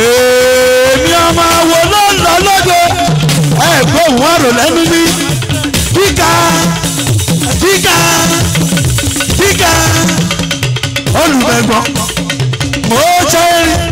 Èmi ọmọ wo ló lọ lóde ẹ̀gbọ́n àrò lẹ́nu ní kíkà kíkà kíkà olùmẹ̀gbọ́n mo jẹ́ erin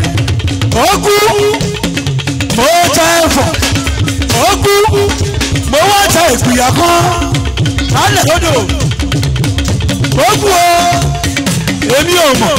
ogú mo jẹ́ ẹ̀fọ́ ogú mo wá jẹ ìpìyà kan. Lálẹ́ odò ogú o. Èmi ò mọ̀.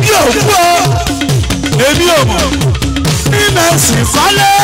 Bí òkú o. Èmi ò mọ̀. Bí mẹ́sì falẹ̀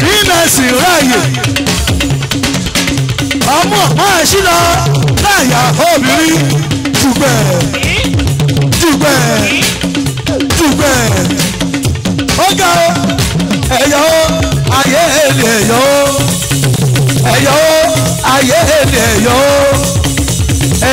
bí mẹ́sì ráàyè ọmọ máa ṣí lọ. Láyà obìnrin. Dùgbẹ́. Dùgbẹ́. Dùgbẹ́. Ọgá ẹ̀yọ́ ayé èlé ẹ̀yọ́ ẹ̀yọ́ ayé èlé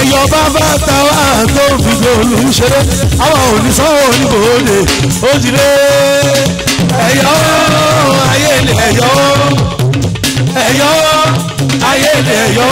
ẹ̀yọ́ ẹ̀yọ́ bàbá táwa tó fi gbòòlù ṣe àwọn onísọ́wọ́ oníbòòlè ó ti lé ẹ̀yọ́ ayé èlé ẹ̀yọ́ ẹ̀yọ́ ayé èlé ẹ̀yọ́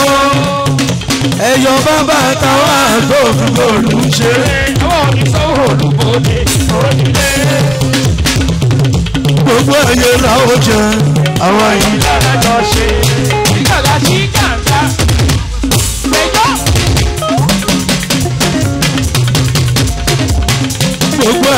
ẹ̀yọ́ bàbá táwa tó fi gbòòlù ṣe. Àwọn oníṣòwò olùbọ̀dé. Òdìdé. gbogbo ẹyẹ làwọn jẹ àwọn yìí. Jọ ṣe.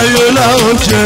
Gbogbo ẹyẹ làwọn jẹ.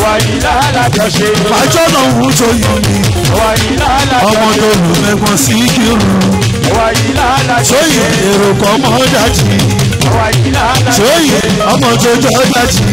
Wà ìlànà jọ ṣe. àjọ náà wù tó yọ ni Wà ìlànà jọ ọmọ tó lù mẹ́gbọ́n sí kírun. Wà ìlànà jọ sóyè èrò kan mọ́ dájì. Wà ìlànà jọ sóyè ọmọ tó jọ dájì.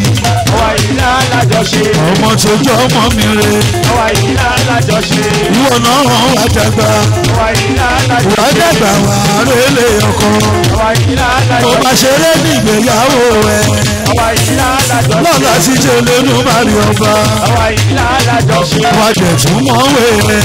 Wà ìlànà jọ ṣe. ọmọ tó jọ ọmọ mi re. Wà ìlànà jọ ṣe. ìwọ náà hàn wá dàgbà. Wà ìlànà jọ wá dàgbà wá rélé ọkọ. Wà ìlànà mo jọ bá ṣe. ṣeré ní ìgbéyàwó ẹ. Wà ìlànà jọ ṣe. lọ́la sí jẹ́ lẹ́nu mari ọba. Wà ìlànà jọ ṣe. wá jẹ̀ tún mọ́ wẹ̀rẹ̀.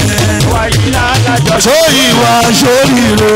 Wà ìlànà jọ ṣe. sóyè wá sóríire.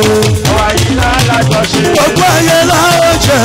Wà ìlànà jọ ṣe. gbogbo ayé làwọn jẹ.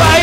Wà ìlànà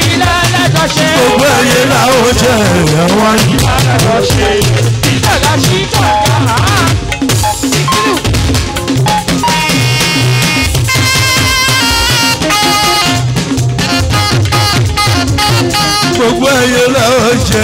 la ṣe. gbogbo ayé la ó jẹ ẹ̀yà wáyé. ìbára lọ ṣe ìbára la ṣe ìbára. gbogbo ayé la ó jẹ.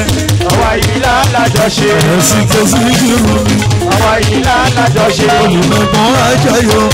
àwa yìí la lájọ ṣe. ẹ̀sìn kẹsì ìdúró mi. àwa yìí la lájọ ṣe. olùmọ̀gbọ́n ajáyọ̀.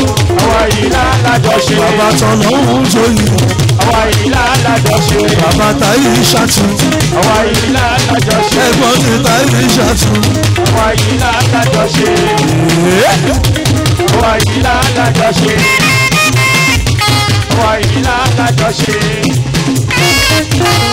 àwa yìí la lájọ ṣe. bàbá tọ̀nà ń joyè àwa yìí lálájọ ṣe bàbá táyé ṣàtú àwa yìí lálájọ ṣe ẹ̀gbọ́n ti táyé ṣàtú. àwa yìí lálájọ ṣe àwa yìí lálájọ ṣe àwa yìí lálájọ ṣe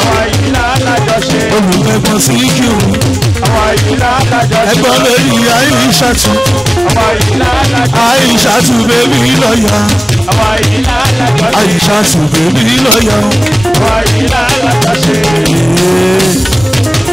àwa yìí lálájọ ṣe olùmọ̀gbọ́n sí lálájọ ṣe ẹ̀gbọ́n lórí ayé ṣàtú àwa yìí lálájọ ayé ṣàtú bèbí lọ́yà àwa yìí lálájọ ṣe ayé ṣàtú bèbí lọ́yà. àwa yìí lálájọ ṣe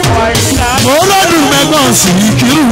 àwa yìí lálájọ mo lọ́dún mẹ́gbọ́n sí kírun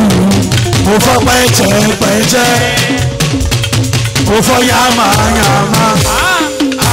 mo fọ́ pẹ́ẹ́tẹ́ pẹ́ẹ́tẹ́ mo fọ́ yàmà yàmà.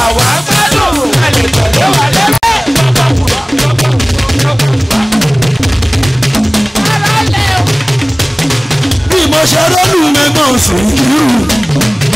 àwa gbádùn alẹ́ tẹ̀lé wa lẹ́fẹ̀ẹ́. bí mo ṣe lọ́dún mẹ́gbọ́n sí kírun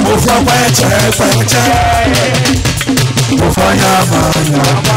mo fọ́ pẹ́ẹ́tẹ́ pẹ́ẹ́tẹ́ mo fọ́ yàmà yàmà.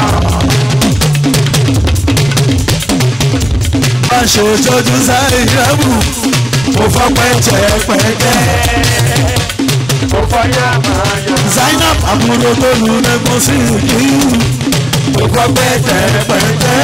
má ṣe tọ́jú sáré ìrẹ́bù mo fọ́ pẹ́ẹ́tẹ́ pẹ́ẹ́tẹ́. Mo fọyà máa yọ. Zainab àbúrò tó lu lẹ́gbọ́n sí ìlú. Mo kọ́ pẹ́tẹ́pẹ́tẹ́.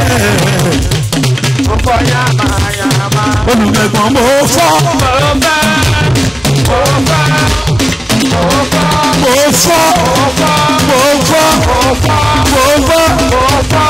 Mo fọyà máa yà máa. Olùgbẹ̀gbọ́n mo fọ́. Mo bá mo bá mo fọ́. Mo fọ́. Mo fọ́. bá.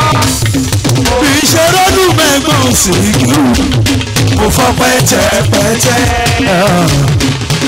Bí ṣe rọ́dún mẹ́gbọ́n sí ìlú. Mo fọ́ pẹ́tẹ́pẹ́tẹ́.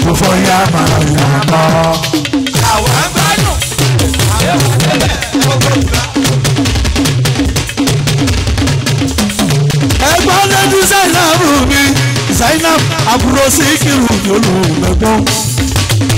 Mo fọ́ gbádùn. Ẹ̀gbọ́n lẹ́dún Zainab mi. Zainab àbúrò sí kírun olùgbẹ̀gbọ́n.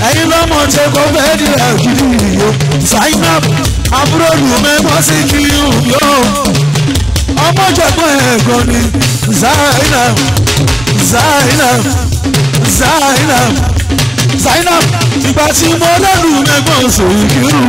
Ẹ̀yin lọ́mọ tí kò fẹ́ di ẹ̀kiri yìí Zainab àbúrò lùmẹ́gbọ́n sí kiri yóò ọmọjọgbọ́n ẹ̀gbọ́n ni. Zainab Zainab Zainab Zainab ìgbà tí mo lẹ́nu mẹ́gbọ́n sòrí kírù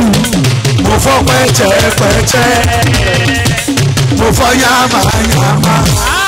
mo fọ́ pẹ́tẹ́pẹ́tẹ́ mo fọ́ yàmàyàmà. Àwa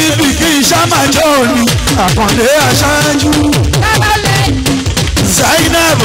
ó ṣe mí bí kí iṣẹ́ máa jọ òní àkàndé aṣáájú. Zainab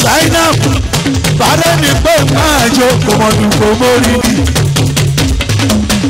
Zainab bàrẹ́ mi pé máa jó kòmọ̀dún kò mórí ni.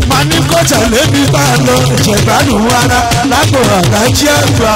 màá ní kó tẹ̀lé mi bá a lọ ìjẹ̀gbádùn ara lágbo àgájí àgbà.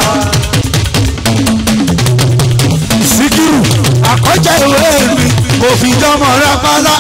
Síkírù àkọ́jà ìwé mi kò fi jọmọ rápálá.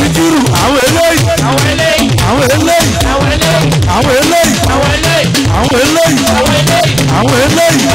Síkírù àwọn eléyìí Àwọn eléyìí. àwọn eléyìí Àwọn eléyìí. àwọn eléyìí Àwọn eléyìí. àwọn eléyìí Àwọn eléyìí. àwọn eléyìí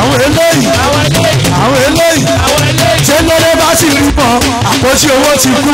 Àwọn eléyìí. àwọn eléyìí Àwọn eléyìí. ṣé lọ́lẹ́ bá sì rí mọ́ àpótí owó ti kú.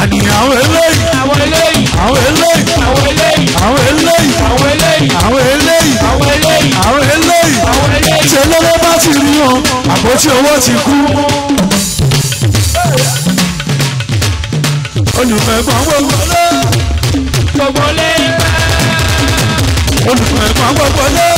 Àníyàn àwọn eléyìí Àwọn eléyìí. àwọn eléyìí Àwọn eléyìí. àwọn eléyìí Àwọn eléyìí. àwọn eléyìí Àwọn eléyìí. àwọn eléyìí Ṣé lọ́lẹ́ bá sì rí mọ́ àpótí owó ti kú. olùfẹ̀gbọ́n gbogbo lé Gbogbo lé ká. olùfẹ̀gbọ́n gbogbo lé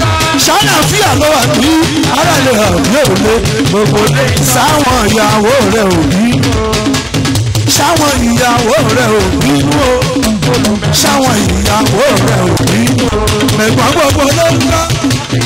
ká. ṣáná fíà ló wà ní ara lè hàn ní òde gbogbo lé sáwọn ìyàwó rẹ̀ ò bínú sáwọn ìyàwó rẹ̀ ò bínú o sáwọn ìyàwó rẹ̀ ò bínú mẹ̀gbọ́n gbogbo ló ń ká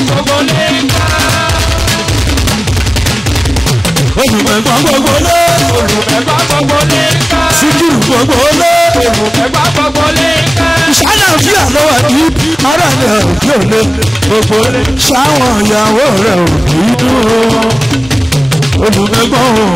Gbogbo lé ká. olùmẹ̀gbọ́n gbogbo lé Olùmẹ̀gbọ́n gbogbo lé ká. síkírù gbogbo lé Olùmẹ̀gbọ́n gbogbo lé ká. ṣáná fíà ló wà ní ara lè hàn ní òde gbogbo sáwọn ìyàwó rẹ̀ ò bínú o olùmẹ̀gbọ́n ò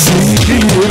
síkírù.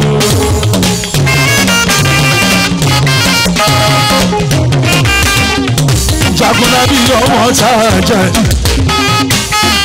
Ọmọ tá a jẹ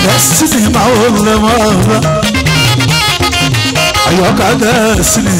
destiny máa ń lè mọ ọ̀rọ̀ àyọkà destiny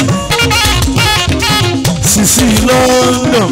sisi london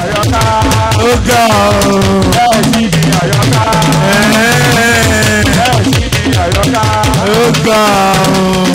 Àyọ̀ká. ó ga ọ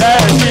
Bẹ́ẹ̀ sì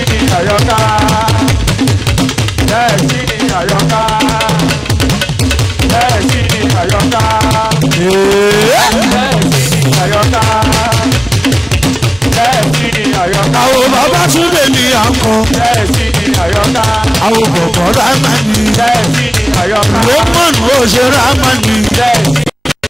sí ni àyọká àwọn bọ̀bọ̀ rámánì bẹ́ẹ̀ sí ni àyọká roman ó ṣe rámánì bẹ́ẹ̀ sí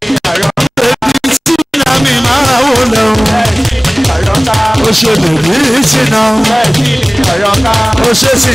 ni àyọká èyí tí nàmì máa wò lẹ́hùn bẹ́ẹ̀ sí ni àyọká ó ṣe lè rí ìtìnà bẹ́ẹ̀ sí ni àyọká ó ṣe sí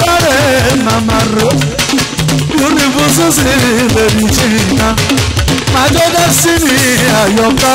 lọ́rẹ̀ màmá rẹ̀ pẹ̀lú ìtìnà màjọ́dá sí ní àyọká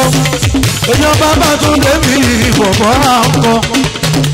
èèyàn bàbá tó débi bọ̀bọ̀ àkọ́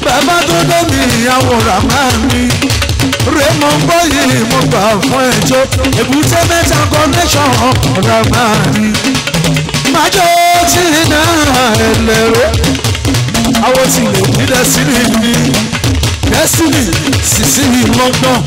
bàbá tó débi àwòrán máa ní rèmọ gbọ́ yìí mo gbà fún ẹjọ́. Èbúté mẹ́ta connection ọ̀rọ̀ máa májò tí náà ẹlẹ́rọ. Àwọn tí lè ní destiny ní destiny sisi London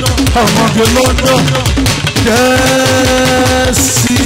ọmọge London dẹ́sí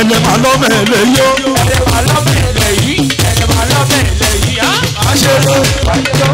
ẹlẹ́mà lọ́mọ ẹlẹ́yọ. ẹ̀rẹ̀ wà lọ́bẹ̀ ilẹ̀ yìí. Ẹ̀rẹ̀ wà lọ́bẹ̀ ilẹ̀ yìí. Á àṣẹlẹ wáyé lọ.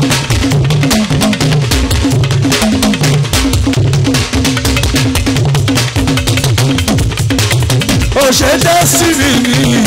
òṣè destiny ní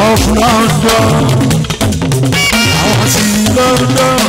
of London àwọn tí London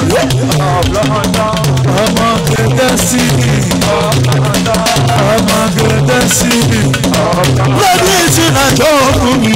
ọmọ sí i ọmọ gẹ́gẹ́ sí i lórí tí náà tó wù mí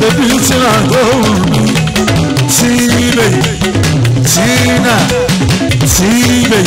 lórí tí náà tó wù mí tíbẹ̀ tínà tíbẹ̀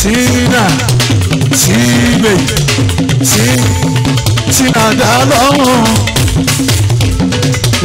tínà tíbẹ̀ tí tínà dá lọ́wọ́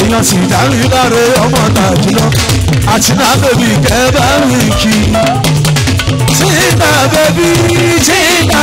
èèyàn sì dárí láre ọmọ tàbílọ àti náà tínà bèbí tínà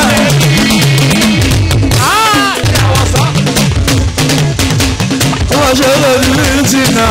wọ́n ṣe lórí tínà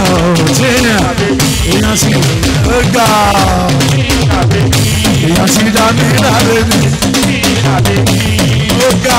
tínà èèyàn sì gbà èèyàn sì dárí láre ní gbà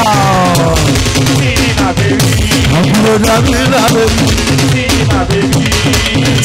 àbúrò dárí láre ní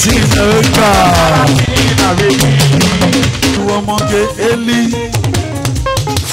tínà gbà. ọmọge eli.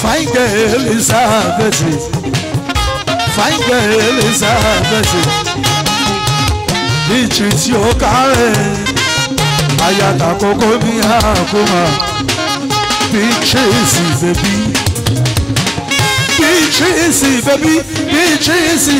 Fáìgẹ̀ elizabeth. Fáìgẹ̀ elizabeth. Bíjì tí ó kárẹ̀ àyàtà kókó ní àkómà. Bíjìsì bèbí bíjìsì bèbí bíjìsì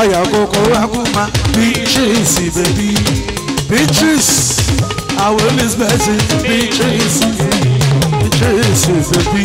bèbí. Ayakoko Akuma. Beatrice baby. Beatrice I will miss Betty Beatrice Beatrice baby.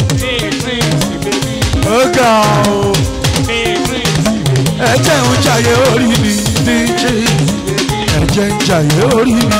Ọ̀gá o. Ẹ̀jẹ̀ ń jayé orí mi Beatrice. Ẹ̀jẹ̀ ń jayé orí mi.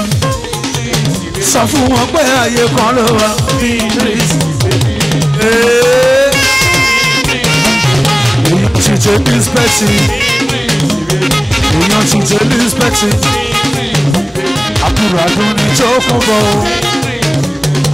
Sọ fún wọn pé ayé kan ló wà Beatrice. Ee èyí ti jẹ́ Miss Betty èèyàn ti jẹ́ líspẹ́tì àbúrò àdúní tó kún bọ̀.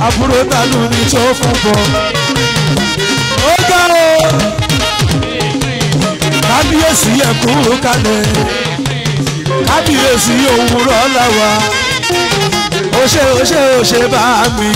Àbúrò tàdúní tó kún bọ̀. Ó ga o. Kábíyèsí ẹ̀kú kalẹ̀. Kábíyèsí òwúrọ̀ làwà ó ṣe ó ṣe ó ṣe bá mi.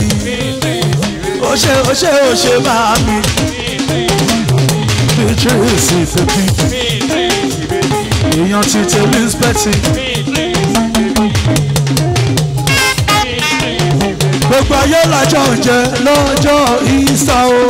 Ó ṣe ó ṣe ó ṣe bá mi. Beatrice fẹ́bí èèyàn ti tẹ lísbẹ́tì. gbogbo ayé làjọ ń jẹ lọ́jọ́ ìsà o.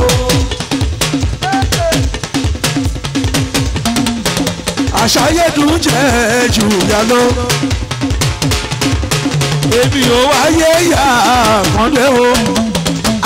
àṣàyédùn jẹ́ jù yá lọ. èmi ò wáyé yá àkàndé o.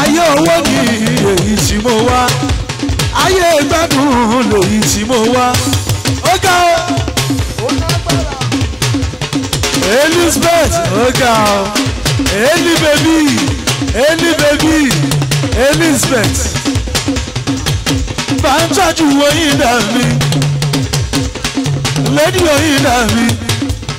ayé owó ni èyí tí mo wá. ayé gbádùn lèyí tí mo wá. ó ga o. Elizabeth oga o Eli Eli baby Elizabeth bá ń tọ́jú oyin dà mí. Lady oyin dà mí.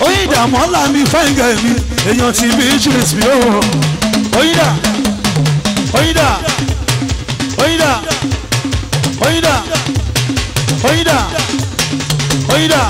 Oyin oyinda mọ́lá mi fẹ́ǹgẹ̀ mi. Èèyàn ti bí jùlẹ̀sì mi ó oyinda oyinda oyinda oyinda oyinda oyinda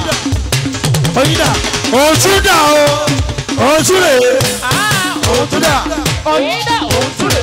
òtún dà o òtún lè òtún dà Oyinda Otule.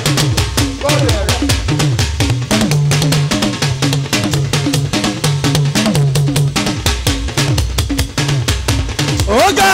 ọ̀gá.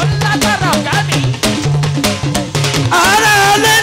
Ọlágbára ọ̀gá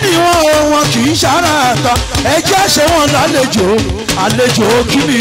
ni wọn wọn kì í ṣara àta ẹjẹ́ ṣe wọn lálejò. Àlejò kíni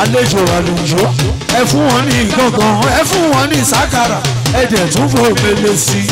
àlejò àlùjọ ẹ fún wọn ní gbọ̀ngàn ẹ fún wọn ní sákàrà ẹ dẹ̀ tún fò mele sí i.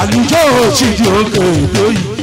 Àlùjọ òjijì òkè ìjókè.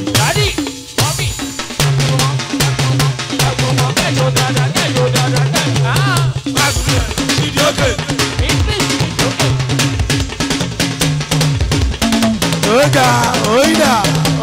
ọ̀gá oyinda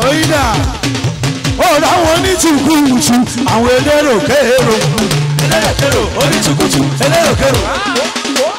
oyinda ọ̀rọ̀ àwọn onítùkùtù àwọn elérò kéèrò elérò onítùkùtù elérò kéèrò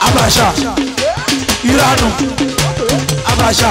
abàṣà ìranù abàṣà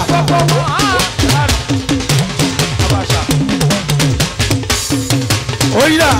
oyinda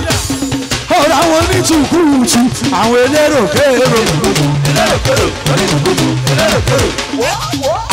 ọ̀rọ̀ àwọn onítùkùtù àwọn elérò kéèrò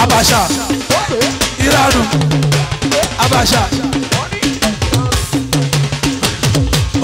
abàṣà ìranù abàṣà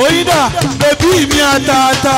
oyinda bèbí mi àtàtà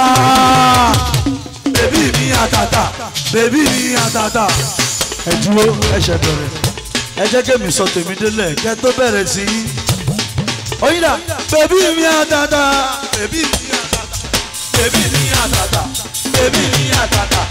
bèbí mi àtàtà. Bèbí mi àtàtà. Ẹ dúró ẹ ṣe bẹ̀rẹ̀. Ẹ jẹ́ kémi sọ tèmi délẹ̀ kẹ́ tó bẹ̀rẹ̀ sí í. Oyinda bèbí mi àtàtà. Bèbí mi àtàtà. Bèbí mi àtàtà. Bèbí mi àtàtà.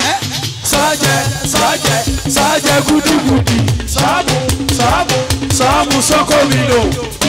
Sọ́jẹ́ sọ́jẹ́ sọ́jẹ́ gúdúgúdì. Sọ́ọ̀mù sọ́ọ̀mù sọ́ọ̀mù sọ́kò mi lò.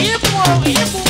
Ìmú o, ìmú.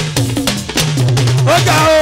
ó ga o.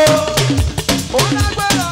Ó lágbára.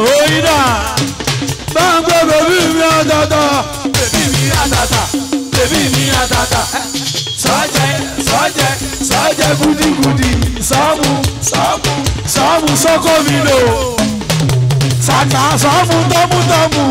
oyinda gbàngbé bèbí mi àtàtà. Bèbí mi àtàtà. Bèbí mi àtàtà. Sọ́jẹ́ sọ́jẹ́ sọ́jẹ́ gúdígúdí. Sọ́ọ̀mù sọ́ọ̀mù sọ́ọ̀mù sọ́kò mi lò. Sàkà sọ́ọ̀mù tọ́mùtọ́mù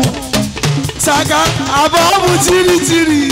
sàkà àbọ̀ọ̀mù tìrìtìrì.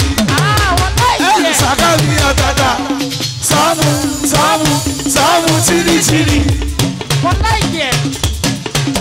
Ẹ̀. sàkà mi àtàtà. Sọ́ọ̀mù sọ́ọ̀mù sọ́ọ̀mù tìrìtìrì. Wọ́n láìsí ẹ̀.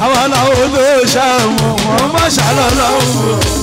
Àwọn làwọn olóòṣà wọn wọn má ṣàlọ́ lọ́wọ́.